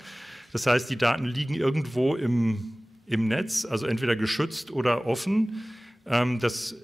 Das heißt, die Daten liegen irgendwo im im Netz, also entweder geschützt oder offen. Ähm, das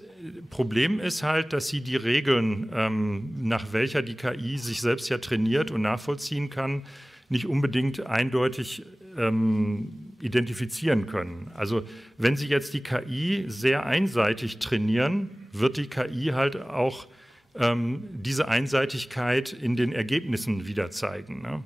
Problem ist halt, dass sie die Regeln, ähm, nach welcher die KI sich selbst ja trainiert und nachvollziehen kann, nicht unbedingt eindeutig ähm, identifizieren können. Also wenn Sie jetzt die KI sehr einseitig trainieren, wird die KI halt auch ähm, diese Einseitigkeit in den Ergebnissen wieder zeigen. Ne?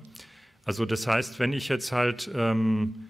Also das heißt, wenn ich jetzt halt ähm,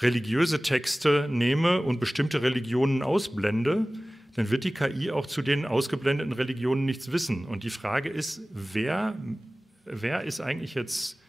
religiöse Texte nehme und bestimmte Religionen ausblende, dann wird die KI auch zu den ausgeblendeten Religionen nichts wissen. Und die Frage ist, wer, wer ist eigentlich jetzt,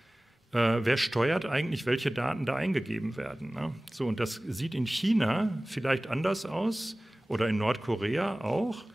äh, wer steuert eigentlich, welche Daten da eingegeben werden? Ne? So, und das sieht in China vielleicht anders aus oder in Nordkorea auch,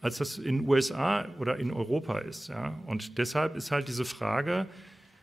als das in USA oder in Europa ist. Ja? Und deshalb ist halt diese Frage,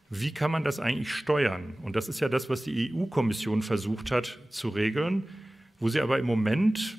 wie kann man das eigentlich steuern? Und das ist ja das, was die EU-Kommission versucht hat zu regeln, wo sie aber im Moment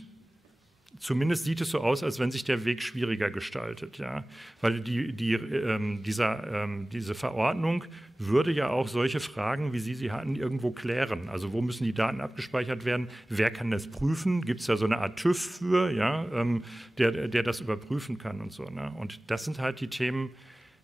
zumindest sieht es so aus, als wenn sich der Weg schwieriger gestaltet, ja, weil die, die, ähm, dieser, ähm, diese Verordnung würde ja auch solche Fragen, wie Sie sie hatten, irgendwo klären. Also wo müssen die Daten abgespeichert werden? Wer kann das prüfen? Gibt es da so eine Art TÜV für, ja, ähm, der, der das überprüfen kann und so. Ne? Und das sind halt die Themen,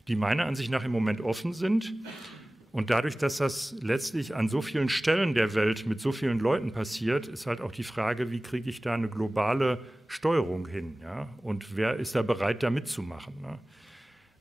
die meiner Ansicht nach im Moment offen sind. Und dadurch, dass das letztlich an so vielen Stellen der Welt mit so vielen Leuten passiert, ist halt auch die Frage, wie kriege ich da eine globale Steuerung hin? Ja? Und wer ist da bereit, da mitzumachen? Ne?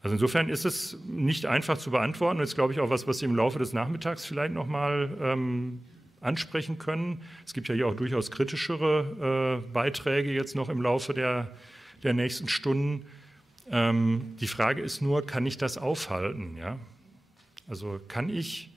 Also insofern ist es nicht einfach zu beantworten. Das ist, glaube ich, auch was, was Sie im Laufe des Nachmittags vielleicht nochmal ähm, ansprechen können. Es gibt ja hier auch durchaus kritischere äh, Beiträge jetzt noch im Laufe der, der nächsten Stunden. Ähm, die Frage ist nur, kann ich das aufhalten? Ja? Also kann ich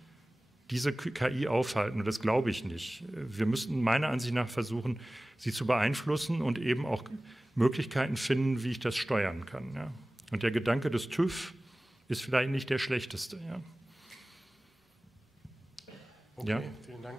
diese KI aufhalten? Und das glaube ich nicht. Wir müssten meiner Ansicht nach versuchen, sie zu beeinflussen und eben auch Möglichkeiten finden, wie ich das steuern kann. Ja? Und der Gedanke des TÜV ist vielleicht nicht der schlechteste. Ja? Okay, ja? vielen Dank.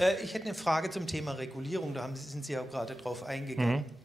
Äh, ich hätte eine Frage zum Thema Regulierung, da sind Sie ja gerade drauf eingegangen. Mhm.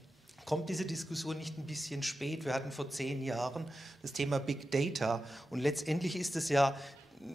Kommt diese Diskussion nicht ein bisschen spät? Wir hatten vor zehn Jahren das Thema Big Data und letztendlich ist es ja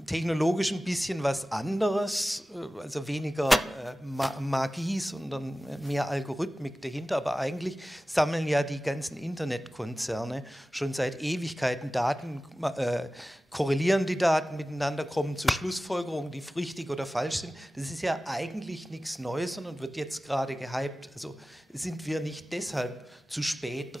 technologisch ein bisschen was anderes, äh, also weniger äh, Magie, sondern mehr Algorithmik dahinter. Aber eigentlich sammeln ja die ganzen Internetkonzerne schon seit Ewigkeiten Daten, äh, korrelieren die Daten miteinander, kommen zu Schlussfolgerungen, die richtig oder falsch sind. Das ist ja eigentlich nichts Neues, sondern wird jetzt gerade gehypt. Also sind wir nicht deshalb zu spät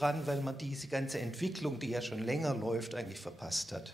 dran, weil man diese ganze Entwicklung, die ja schon länger läuft, eigentlich verpasst hat.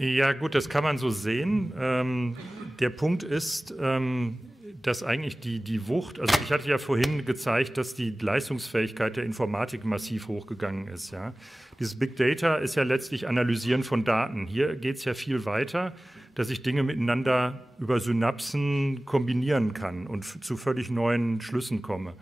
Ja gut, das kann man so sehen. Ähm, der Punkt ist, ähm, dass eigentlich die, die Wucht, also ich hatte ja vorhin gezeigt, dass die Leistungsfähigkeit der Informatik massiv hochgegangen ist. Ja. Dieses Big Data ist ja letztlich Analysieren von Daten. Hier geht es ja viel weiter, dass ich Dinge miteinander über Synapsen kombinieren kann und zu völlig neuen Schlüssen komme.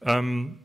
Ähm,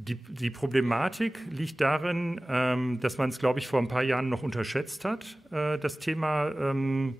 die, die, Problematik liegt darin, ähm, dass man es, glaube ich, vor ein paar Jahren noch unterschätzt hat, äh, das Thema ähm,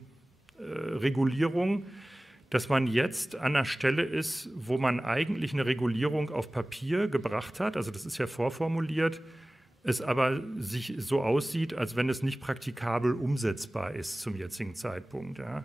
äh, Regulierung, dass man jetzt an der Stelle ist, wo man eigentlich eine Regulierung auf Papier gebracht hat, also das ist ja vorformuliert, es aber sich so aussieht, als wenn es nicht praktikabel umsetzbar ist zum jetzigen Zeitpunkt. Ja.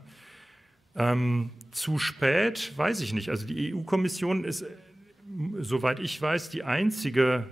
Ähm, zu spät, weiß ich nicht. Also die EU-Kommission ist soweit ich weiß, die einzige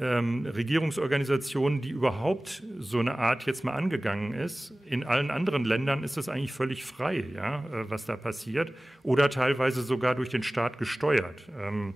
ähm, Regierungsorganisation, die überhaupt so eine Art jetzt mal angegangen ist. In allen anderen Ländern ist das eigentlich völlig frei, ja, äh, was da passiert, oder teilweise sogar durch den Staat gesteuert, ähm,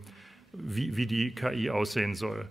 wie, wie, die KI aussehen soll.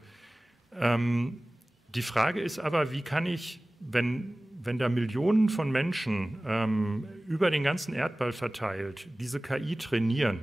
Ähm, die Frage ist aber, wie kann ich, wenn, wenn da Millionen von Menschen ähm, über den ganzen Erdball verteilt diese KI trainieren,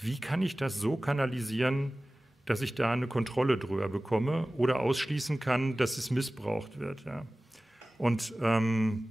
wie kann ich das so kanalisieren, dass ich da eine Kontrolle drüber bekomme oder ausschließen kann, dass es missbraucht wird. Ja. Und ähm,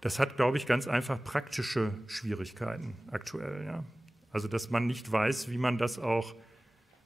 das hat, glaube ich, ganz einfach praktische Schwierigkeiten aktuell. Ja. Also, dass man nicht weiß, wie man das auch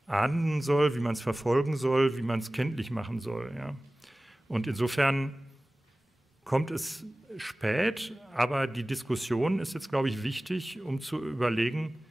ahnden soll, wie man es verfolgen soll, wie man es kenntlich machen soll. Ja. Und insofern kommt es spät, aber die Diskussion ist jetzt, glaube ich, wichtig, um zu überlegen,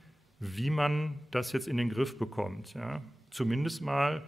wie man das jetzt in den Griff bekommt. Ja. Zumindest mal,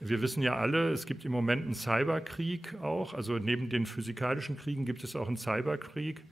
wir wissen ja alle, es gibt im Moment einen Cyberkrieg auch, also neben den physikalischen Kriegen gibt es auch einen Cyberkrieg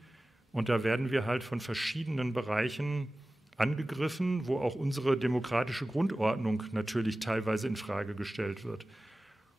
und da werden wir halt von verschiedenen Bereichen angegriffen, wo auch unsere demokratische Grundordnung natürlich teilweise in Frage gestellt wird.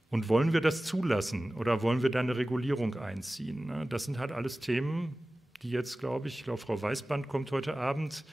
Und wollen wir das zulassen oder wollen wir da eine Regulierung einziehen? Ne? Das sind halt alles Themen, die jetzt, glaube ich, ich glaube, Frau Weißband kommt heute Abend.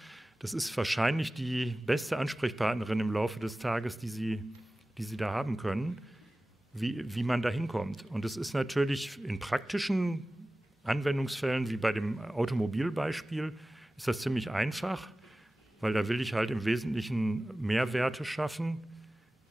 Das ist wahrscheinlich die beste Ansprechpartnerin im Laufe des Tages, die Sie, die Sie da haben können, wie, wie man da hinkommt. Und es ist natürlich in praktischen Anwendungsfällen, wie bei dem Automobilbeispiel, ist das ziemlich einfach, weil da will ich halt im Wesentlichen Mehrwerte schaffen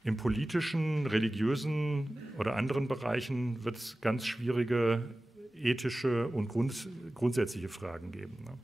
im politischen, religiösen oder anderen Bereichen wird es ganz schwierige ethische und grund, grundsätzliche Fragen geben. Ne?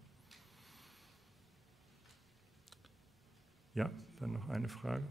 Ja, dann noch eine Frage.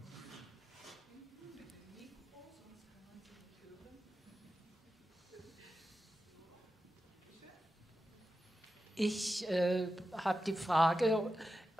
Ich äh, habe die Frage,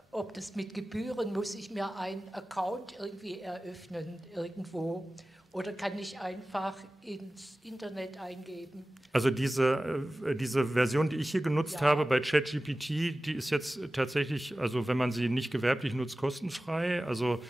ob das mit Gebühren, muss ich mir einen Account irgendwie eröffnen irgendwo oder kann ich einfach ins Internet eingeben? Also diese, äh, diese Version, die ich hier genutzt ja. habe bei ChatGPT, die ist jetzt tatsächlich, also wenn man sie nicht gewerblich nutzt, kostenfrei. Also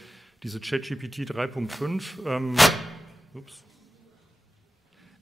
diese ChatGPT 3.5, ähm,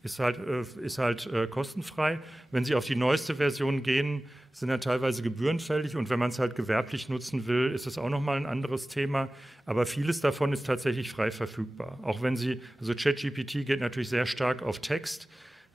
ist halt, äh, ist halt äh, kostenfrei. Wenn Sie auf die neueste Version gehen, sind ja teilweise gebührenfällig und wenn man es halt gewerblich nutzen will, ist es auch nochmal ein anderes Thema. Aber vieles davon ist tatsächlich frei verfügbar. Auch wenn Sie, also ChatGPT geht natürlich sehr stark auf Text.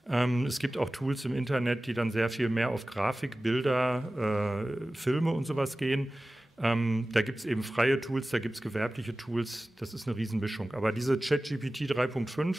Ähm, es gibt auch Tools im Internet, die dann sehr viel mehr auf Grafik, Bilder, äh, Filme und sowas gehen. Ähm, da gibt es eben freie Tools, da gibt es gewerbliche Tools. Das ist eine Riesenmischung. Aber diese ChatGPT 3.5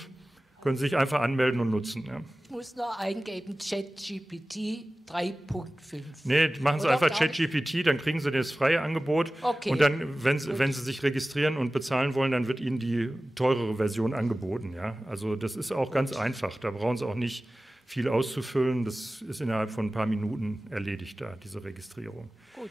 können Sie sich einfach anmelden und nutzen. Ja. Ich muss nur eingeben, ChatGPT 3.5. Nee, machen Sie Oder einfach ChatGPT, dann kriegen Sie das freie Angebot. Okay. Und dann, wenn, wenn Sie sich registrieren und bezahlen wollen, dann wird Ihnen die teurere Version angeboten. Ja? Also das ist auch Gut. ganz einfach. Da brauchen Sie auch nicht viel auszufüllen. Das ist innerhalb von ein paar Minuten erledigt da, diese Registrierung. Gut,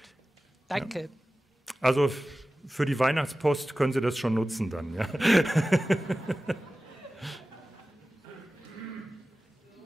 danke. Ja. Also für die Weihnachtspost können Sie das schon nutzen dann. Ja.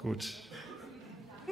Gut.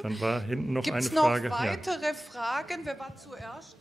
Dann war hinten noch Gibt's eine Frage. Gibt es noch weitere ja. Fragen? Wer war zuerst?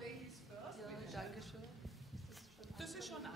Ladies first. Ja, danke schön. Das ist schon an.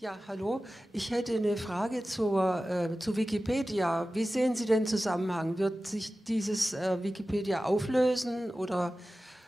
Ja, hallo. Ich hätte eine Frage zur, äh, zu Wikipedia. Wie sehen Sie den Zusammenhang? Wird sich dieses äh, Wikipedia auflösen oder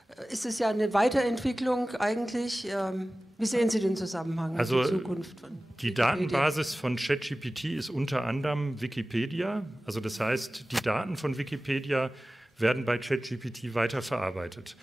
äh, ist es ja eine Weiterentwicklung eigentlich? Ähm, wie sehen Sie den Zusammenhang also, der Zukunft von Die Datenbasis von ChatGPT ist unter anderem Wikipedia. Also das heißt, die Daten von Wikipedia werden bei ChatGPT weiterverarbeitet.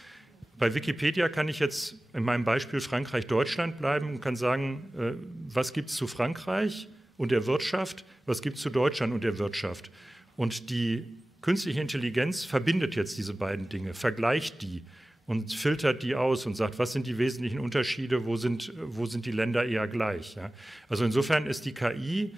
Bei Wikipedia kann ich jetzt in meinem Beispiel Frankreich-Deutschland bleiben und kann sagen, äh, was gibt es zu Frankreich und der Wirtschaft, was gibt es zu Deutschland und der Wirtschaft. Und die künstliche Intelligenz verbindet jetzt diese beiden Dinge, vergleicht die und filtert die aus und sagt, was sind die wesentlichen Unterschiede, wo sind, wo sind die Länder eher gleich. Ja? Also insofern ist die KI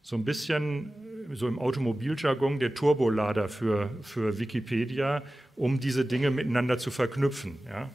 so ein bisschen so im Automobiljargon der Turbolader für, für Wikipedia, um diese Dinge miteinander zu verknüpfen. Ja?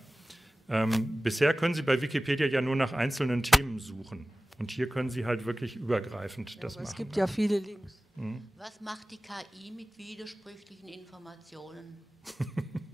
Ähm, bisher können Sie bei Wikipedia ja nur nach einzelnen Themen suchen. Und hier können Sie halt wirklich übergreifend ja, das machen. Es gibt ja viele Links. Mhm. Was macht die KI mit widersprüchlichen Informationen?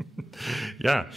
ja,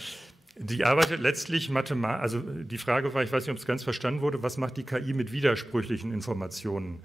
die arbeitet letztlich mathematisch, also die Frage war, ich weiß nicht, ob es ganz verstanden wurde, was macht die KI mit widersprüchlichen Informationen?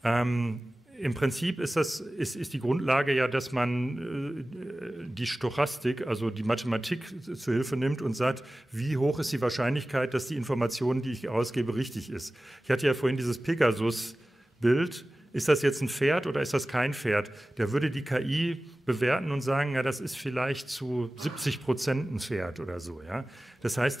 Ähm, Im Prinzip ist, das, ist, ist die Grundlage ja, dass man äh, die Stochastik, also die Mathematik zu Hilfe nimmt und sagt, wie hoch ist die Wahrscheinlichkeit, dass die Information, die ich ausgebe, richtig ist. Ich hatte ja vorhin dieses Pegasus-Bild ist das jetzt ein Pferd oder ist das kein Pferd? Der würde die KI bewerten und sagen, ja, das ist vielleicht zu 70 Prozent ein Pferd oder so. Ja? Das heißt,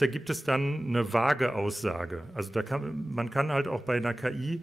da gibt es dann eine vage Aussage. Also da kann, man kann halt auch bei einer KI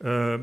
äh,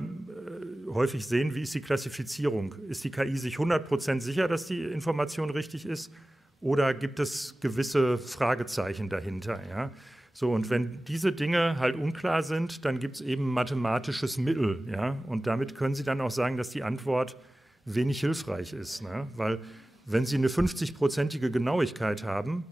häufig sehen, wie ist die Klassifizierung. Ist die KI sich 100 Prozent sicher, dass die Information richtig ist? Oder gibt es gewisse Fragezeichen dahinter? Ja? So, und wenn diese Dinge halt unklar sind, dann gibt es eben mathematisches Mittel. Ja? Und damit können Sie dann auch sagen, dass die Antwort wenig hilfreich ist. Ne? Weil wenn Sie eine 50-prozentige Genauigkeit haben,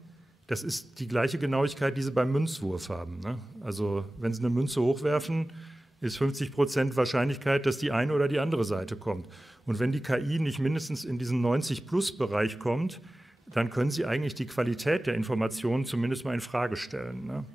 das ist die gleiche Genauigkeit, die Sie beim Münzwurf haben. Ne? Also wenn Sie eine Münze hochwerfen, ist 50 Prozent Wahrscheinlichkeit, dass die eine oder die andere Seite kommt. Und wenn die KI nicht mindestens in diesen 90-Plus-Bereich kommt, dann können Sie eigentlich die Qualität der Informationen zumindest mal in Frage stellen. Ne?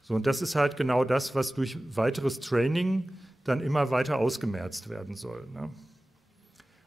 So, und das ist halt genau das, was durch weiteres Training dann immer weiter ausgemerzt werden soll. Ne?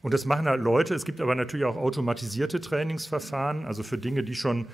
Und das machen halt Leute. Es gibt aber natürlich auch automatisierte Trainingsverfahren, also für Dinge, die schon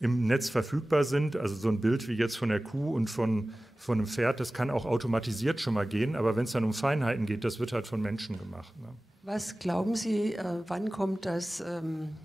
im Netz verfügbar sind. Also so ein Bild wie jetzt von der Kuh und von, von einem Pferd, das kann auch automatisiert schon mal gehen. Aber wenn es dann um Feinheiten geht, das wird halt von Menschen gemacht. Ne? Was glauben Sie, äh, wann kommt das ähm,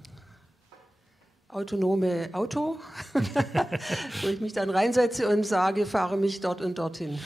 autonome Auto, wo ich mich dann reinsetze und sage, fahre mich dort und dorthin?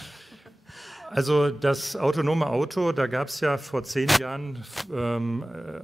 Also das autonome Auto, da gab es ja vor zehn Jahren ähm, äh,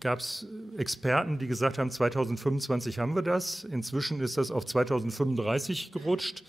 gab's Experten, die gesagt haben, 2025 haben wir das. Inzwischen ist das auf 2035 gerutscht.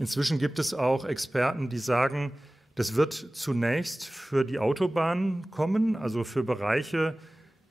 Inzwischen gibt es auch Experten, die sagen, das wird zunächst für die Autobahn kommen, also für Bereiche,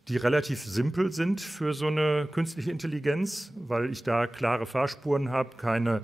die relativ simpel sind für so eine künstliche Intelligenz, weil ich da klare Fahrspuren habe, keine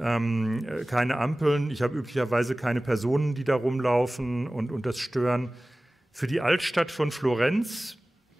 ähm, äh, keine Ampeln, ich habe üblicherweise keine Personen, die da rumlaufen und, und das stören. Für die Altstadt von Florenz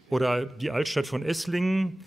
oder die Altstadt von Esslingen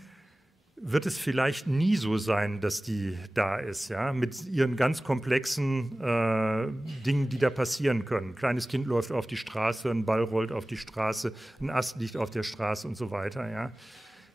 wird es vielleicht nie so sein, dass die da ist, ja, mit ihren ganz komplexen äh, Dingen, die da passieren können. Ein kleines Kind läuft auf die Straße, ein Ball rollt auf die Straße, ein Ast liegt auf der Straße und so weiter, ja.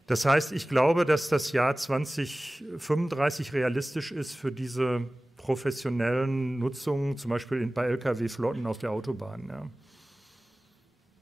Das heißt, ich glaube, dass das Jahr 2035 realistisch ist für diese professionellen Nutzungen, zum Beispiel bei Lkw-Flotten auf der Autobahn. Ja.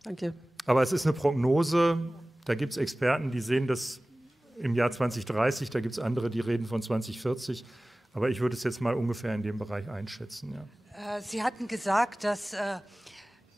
Danke. Aber es ist eine Prognose. Da gibt es Experten, die sehen das im Jahr 2030. Da gibt es andere, die reden von 2040. Aber ich würde es jetzt mal ungefähr in dem Bereich einschätzen. Ja. Äh, Sie hatten gesagt, dass äh,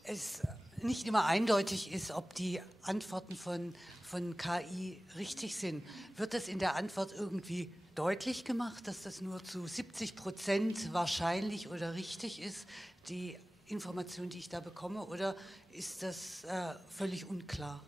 es nicht immer eindeutig ist, ob die Antworten von von KI richtig sind. Wird das in der Antwort irgendwie deutlich gemacht, dass das nur zu 70 Prozent wahrscheinlich oder richtig ist, die Information, die ich da bekomme, oder ist das äh, völlig unklar?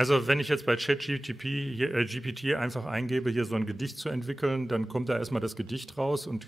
Also wenn ich jetzt bei ChatGPT äh, einfach eingebe, hier so ein Gedicht zu entwickeln, dann kommt da erstmal das Gedicht raus und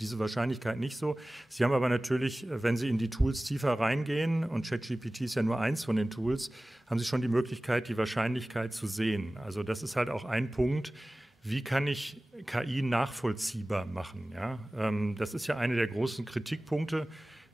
diese Wahrscheinlichkeit nicht so. Sie haben aber natürlich, wenn Sie in die Tools tiefer reingehen, und ChatGPT ist ja nur eins von den Tools, haben Sie schon die Möglichkeit, die Wahrscheinlichkeit zu sehen. Also das ist halt auch ein Punkt, wie kann ich KI nachvollziehbar machen? Ja? Ähm, das ist ja einer der großen Kritikpunkte,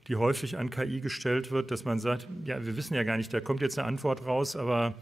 die häufig an KI gestellt wird, dass man sagt, ja, wir wissen ja gar nicht, da kommt jetzt eine Antwort raus, aber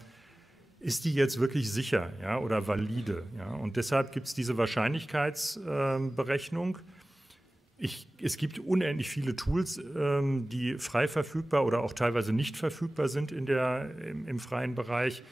ist die jetzt wirklich sicher ja, oder valide? Ja? Und deshalb gibt es diese Wahrscheinlichkeitsberechnung. Ich, es gibt unendlich viele Tools, ähm, die frei verfügbar oder auch teilweise nicht verfügbar sind in der, im, im, freien Bereich.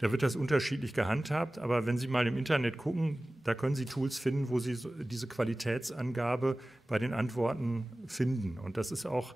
Da wird das unterschiedlich gehandhabt. Aber wenn Sie mal im Internet gucken, da können Sie Tools finden, wo Sie diese Qualitätsangabe bei den Antworten finden. Und das ist auch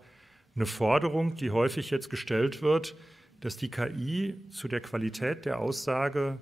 eine Forderung, die häufig jetzt gestellt wird dass die KI zu der Qualität der Aussage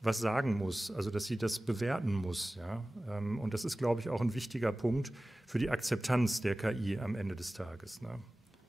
was sagen muss, also dass sie das bewerten muss. Ja? Ähm, und das ist, glaube ich, auch ein wichtiger Punkt für die Akzeptanz der KI am Ende des Tages. Ne?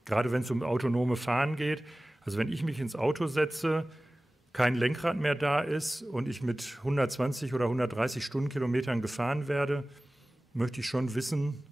Gerade wenn es um autonome Fahren geht, also wenn ich mich ins Auto setze, kein Lenkrad mehr da ist und ich mit 120 oder 130 Stundenkilometern gefahren werde, möchte ich schon wissen,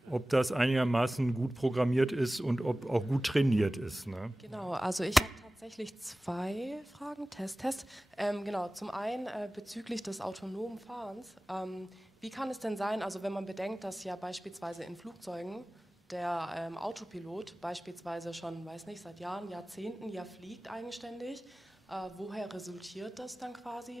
ob das einigermaßen gut programmiert ist und ob auch gut trainiert ist. Ne? Genau, also ich habe tatsächlich zwei Fragen. Test, Test. Ähm, genau, zum einen äh, bezüglich des autonomen Fahrens. Ähm, wie kann es denn sein, also wenn man bedenkt, dass ja beispielsweise in Flugzeugen der ähm, Autopilot beispielsweise schon, weiß nicht, seit Jahren, Jahrzehnten ja fliegt eigenständig, äh, woher resultiert das dann quasi,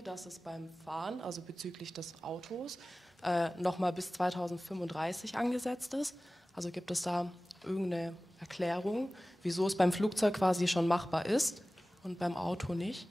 dass es beim Fahren, also bezüglich des Autos, äh, nochmal bis 2035 angesetzt ist? Also gibt es da irgendeine Erklärung, wieso es beim Flugzeug quasi schon machbar ist und beim Auto nicht?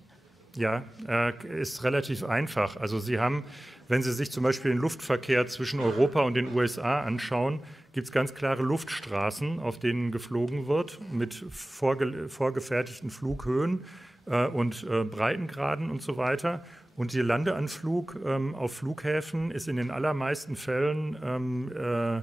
Ja, äh, ist relativ einfach. Also Sie haben, wenn Sie sich zum Beispiel den Luftverkehr zwischen Europa und den USA anschauen, gibt es ganz klare Luftstraßen, auf denen geflogen wird, mit vorge vorgefertigten Flughöhen äh, und äh, Breitengraden und so weiter. Und der Landeanflug ähm, auf Flughäfen ist in den allermeisten Fällen ähm, äh,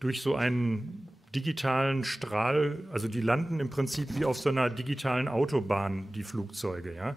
durch so einen digitalen Strahl, also die landen im Prinzip wie auf so einer digitalen Autobahn, die Flugzeuge. Ja.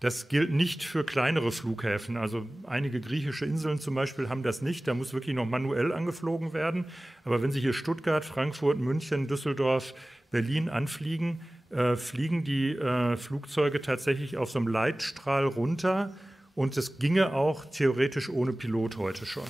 Das gilt nicht für kleinere Flughäfen. Also einige griechische Inseln zum Beispiel haben das nicht. Da muss wirklich noch manuell angeflogen werden. Aber wenn Sie hier Stuttgart, Frankfurt, München, Düsseldorf, Berlin anfliegen, äh, fliegen die äh, Flugzeuge tatsächlich auf so einem Leitstrahl runter. Und es ginge auch theoretisch ohne Pilot heute schon.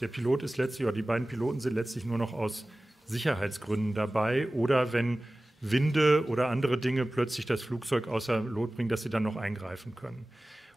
Der Pilot ist letztlich, oder die beiden Piloten sind letztlich nur noch aus Sicherheitsgründen dabei oder wenn Winde oder andere Dinge plötzlich das Flugzeug außer Lot bringen, dass sie dann noch eingreifen können.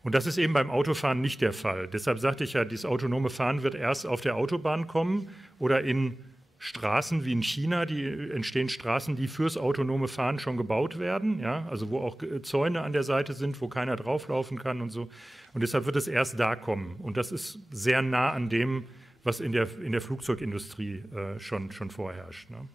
Und das ist eben beim Autofahren nicht der Fall. Deshalb sagte ich ja, dieses autonome Fahren wird erst auf der Autobahn kommen oder in Straßen wie in China, die entstehen Straßen, die fürs autonome Fahren schon gebaut werden, ja, also wo auch Zäune an der Seite sind, wo keiner drauflaufen kann und so. Und deshalb wird es erst da kommen. Und das ist sehr nah an dem, was in der, in der Flugzeugindustrie äh, schon, schon vorherrscht. Ne?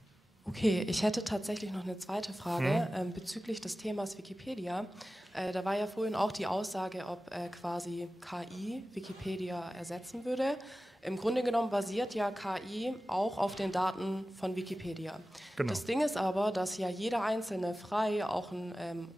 Okay, ich hätte tatsächlich noch eine zweite Frage hm. ähm, bezüglich des Themas Wikipedia. Äh, da war ja vorhin auch die Aussage, ob äh, quasi KI Wikipedia ersetzen würde. Im Grunde genommen basiert ja KI auch auf den Daten von Wikipedia. Genau. Das Ding ist aber, dass ja jeder Einzelne frei auch einen ähm,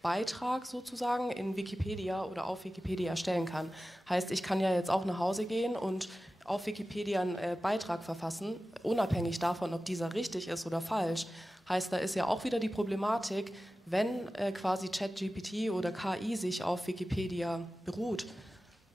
Beitrag sozusagen in Wikipedia oder auf Wikipedia erstellen kann. Heißt, ich kann ja jetzt auch nach Hause gehen und auf Wikipedia einen äh, Beitrag verfassen, unabhängig davon, ob dieser richtig ist oder falsch. Heißt, da ist ja auch wieder die Problematik, wenn äh, quasi ChatGPT oder KI sich auf Wikipedia beruht,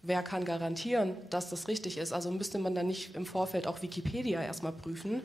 wer kann garantieren, dass das richtig ist? Also müsste man dann nicht im Vorfeld auch Wikipedia erstmal prüfen,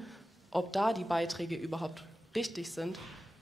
ob da die Beiträge überhaupt richtig sind?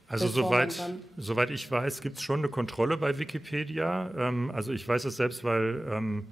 Also soweit, soweit ich weiß, gibt es schon eine Kontrolle bei Wikipedia. Ähm, also ich weiß es selbst, weil ähm,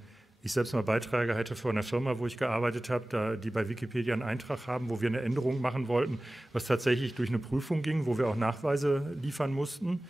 ich selbst mal Beiträge hatte für eine Firma, wo ich gearbeitet habe, da, die bei Wikipedia einen Eintrag haben, wo wir eine Änderung machen wollten, was tatsächlich durch eine Prüfung ging, wo wir auch Nachweise liefern mussten.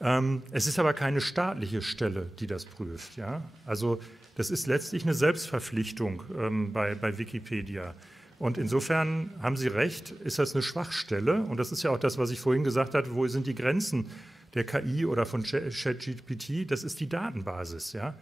Ähm, es ist aber keine staatliche Stelle, die das prüft. Ja? Also das ist letztlich eine Selbstverpflichtung ähm, bei, bei Wikipedia. Und insofern haben Sie recht, ist das eine Schwachstelle. Und das ist ja auch das, was ich vorhin gesagt habe, wo sind die Grenzen der KI oder von ChatGPT? Das ist die Datenbasis. Ja?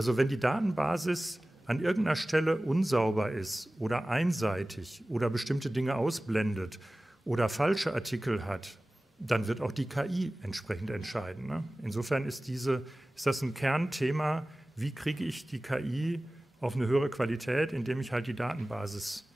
Also wenn die Datenbasis an irgendeiner Stelle unsauber ist oder einseitig oder bestimmte Dinge ausblendet oder falsche Artikel hat, dann wird auch die KI entsprechend entscheiden. Ne? Insofern ist, diese, ist das ein Kernthema, wie kriege ich die KI auf eine höhere Qualität, indem ich halt die Datenbasis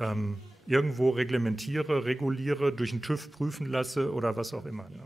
ähm, irgendwo reglementiere, reguliere, durch einen TÜV prüfen lasse oder was auch immer. Ne?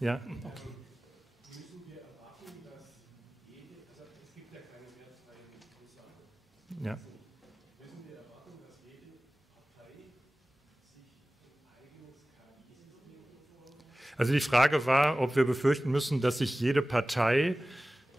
Ja, okay. Ja. Also die Frage war, ob wir befürchten müssen, dass sich jede Partei,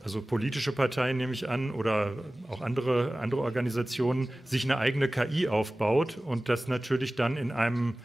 also politische Parteien nehme ich an, oder auch andere, andere Organisationen, sich eine eigene KI aufbaut und das natürlich dann in einem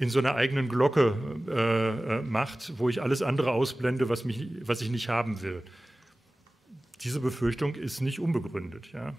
in so einer eigenen Glocke äh, äh macht, wo ich alles andere ausblende, was, mich, was ich nicht haben will. Diese Befürchtung ist nicht unbegründet. Ja.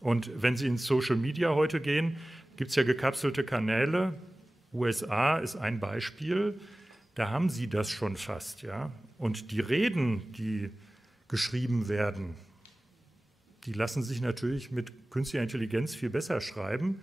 Und wenn Sie ins Social Media heute gehen, gibt es ja gekapselte Kanäle. USA ist ein Beispiel. Da haben Sie das schon fast. Ja? Und die Reden, die geschrieben werden, die lassen sich natürlich mit künstlicher Intelligenz viel besser schreiben,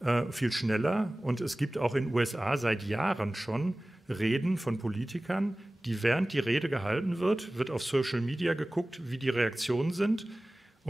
äh, viel schneller. Und es gibt auch in USA seit Jahren schon Reden von Politikern, die während die Rede gehalten wird, wird auf Social Media geguckt, wie die Reaktionen sind.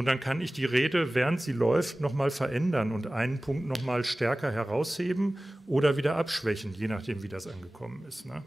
Und dann kann ich die Rede, während sie läuft, nochmal verändern und einen Punkt nochmal stärker herausheben oder wieder abschwächen, je nachdem, wie das angekommen ist. Ne?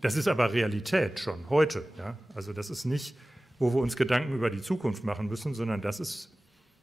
Das ist aber Realität schon heute. Ja? Also das ist nicht, wo wir uns Gedanken über die Zukunft machen müssen, sondern das ist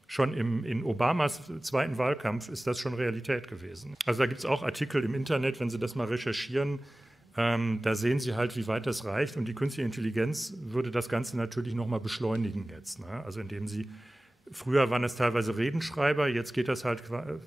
schon im, in Obamas zweiten Wahlkampf ist das schon Realität gewesen. Also da gibt es auch Artikel im Internet, wenn Sie das mal recherchieren, ähm, da sehen Sie halt, wie weit das reicht. Und die künstliche Intelligenz würde das Ganze natürlich nochmal beschleunigen jetzt. Ne? Also indem Sie, früher waren das teilweise Redenschreiber, jetzt geht das halt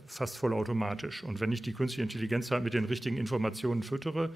fast vollautomatisch. Und wenn ich die künstliche Intelligenz halt mit den richtigen Informationen füttere,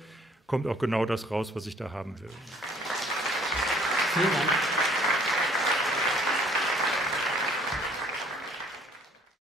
kommt auch genau das raus, was ich da haben will. Vielen Dank.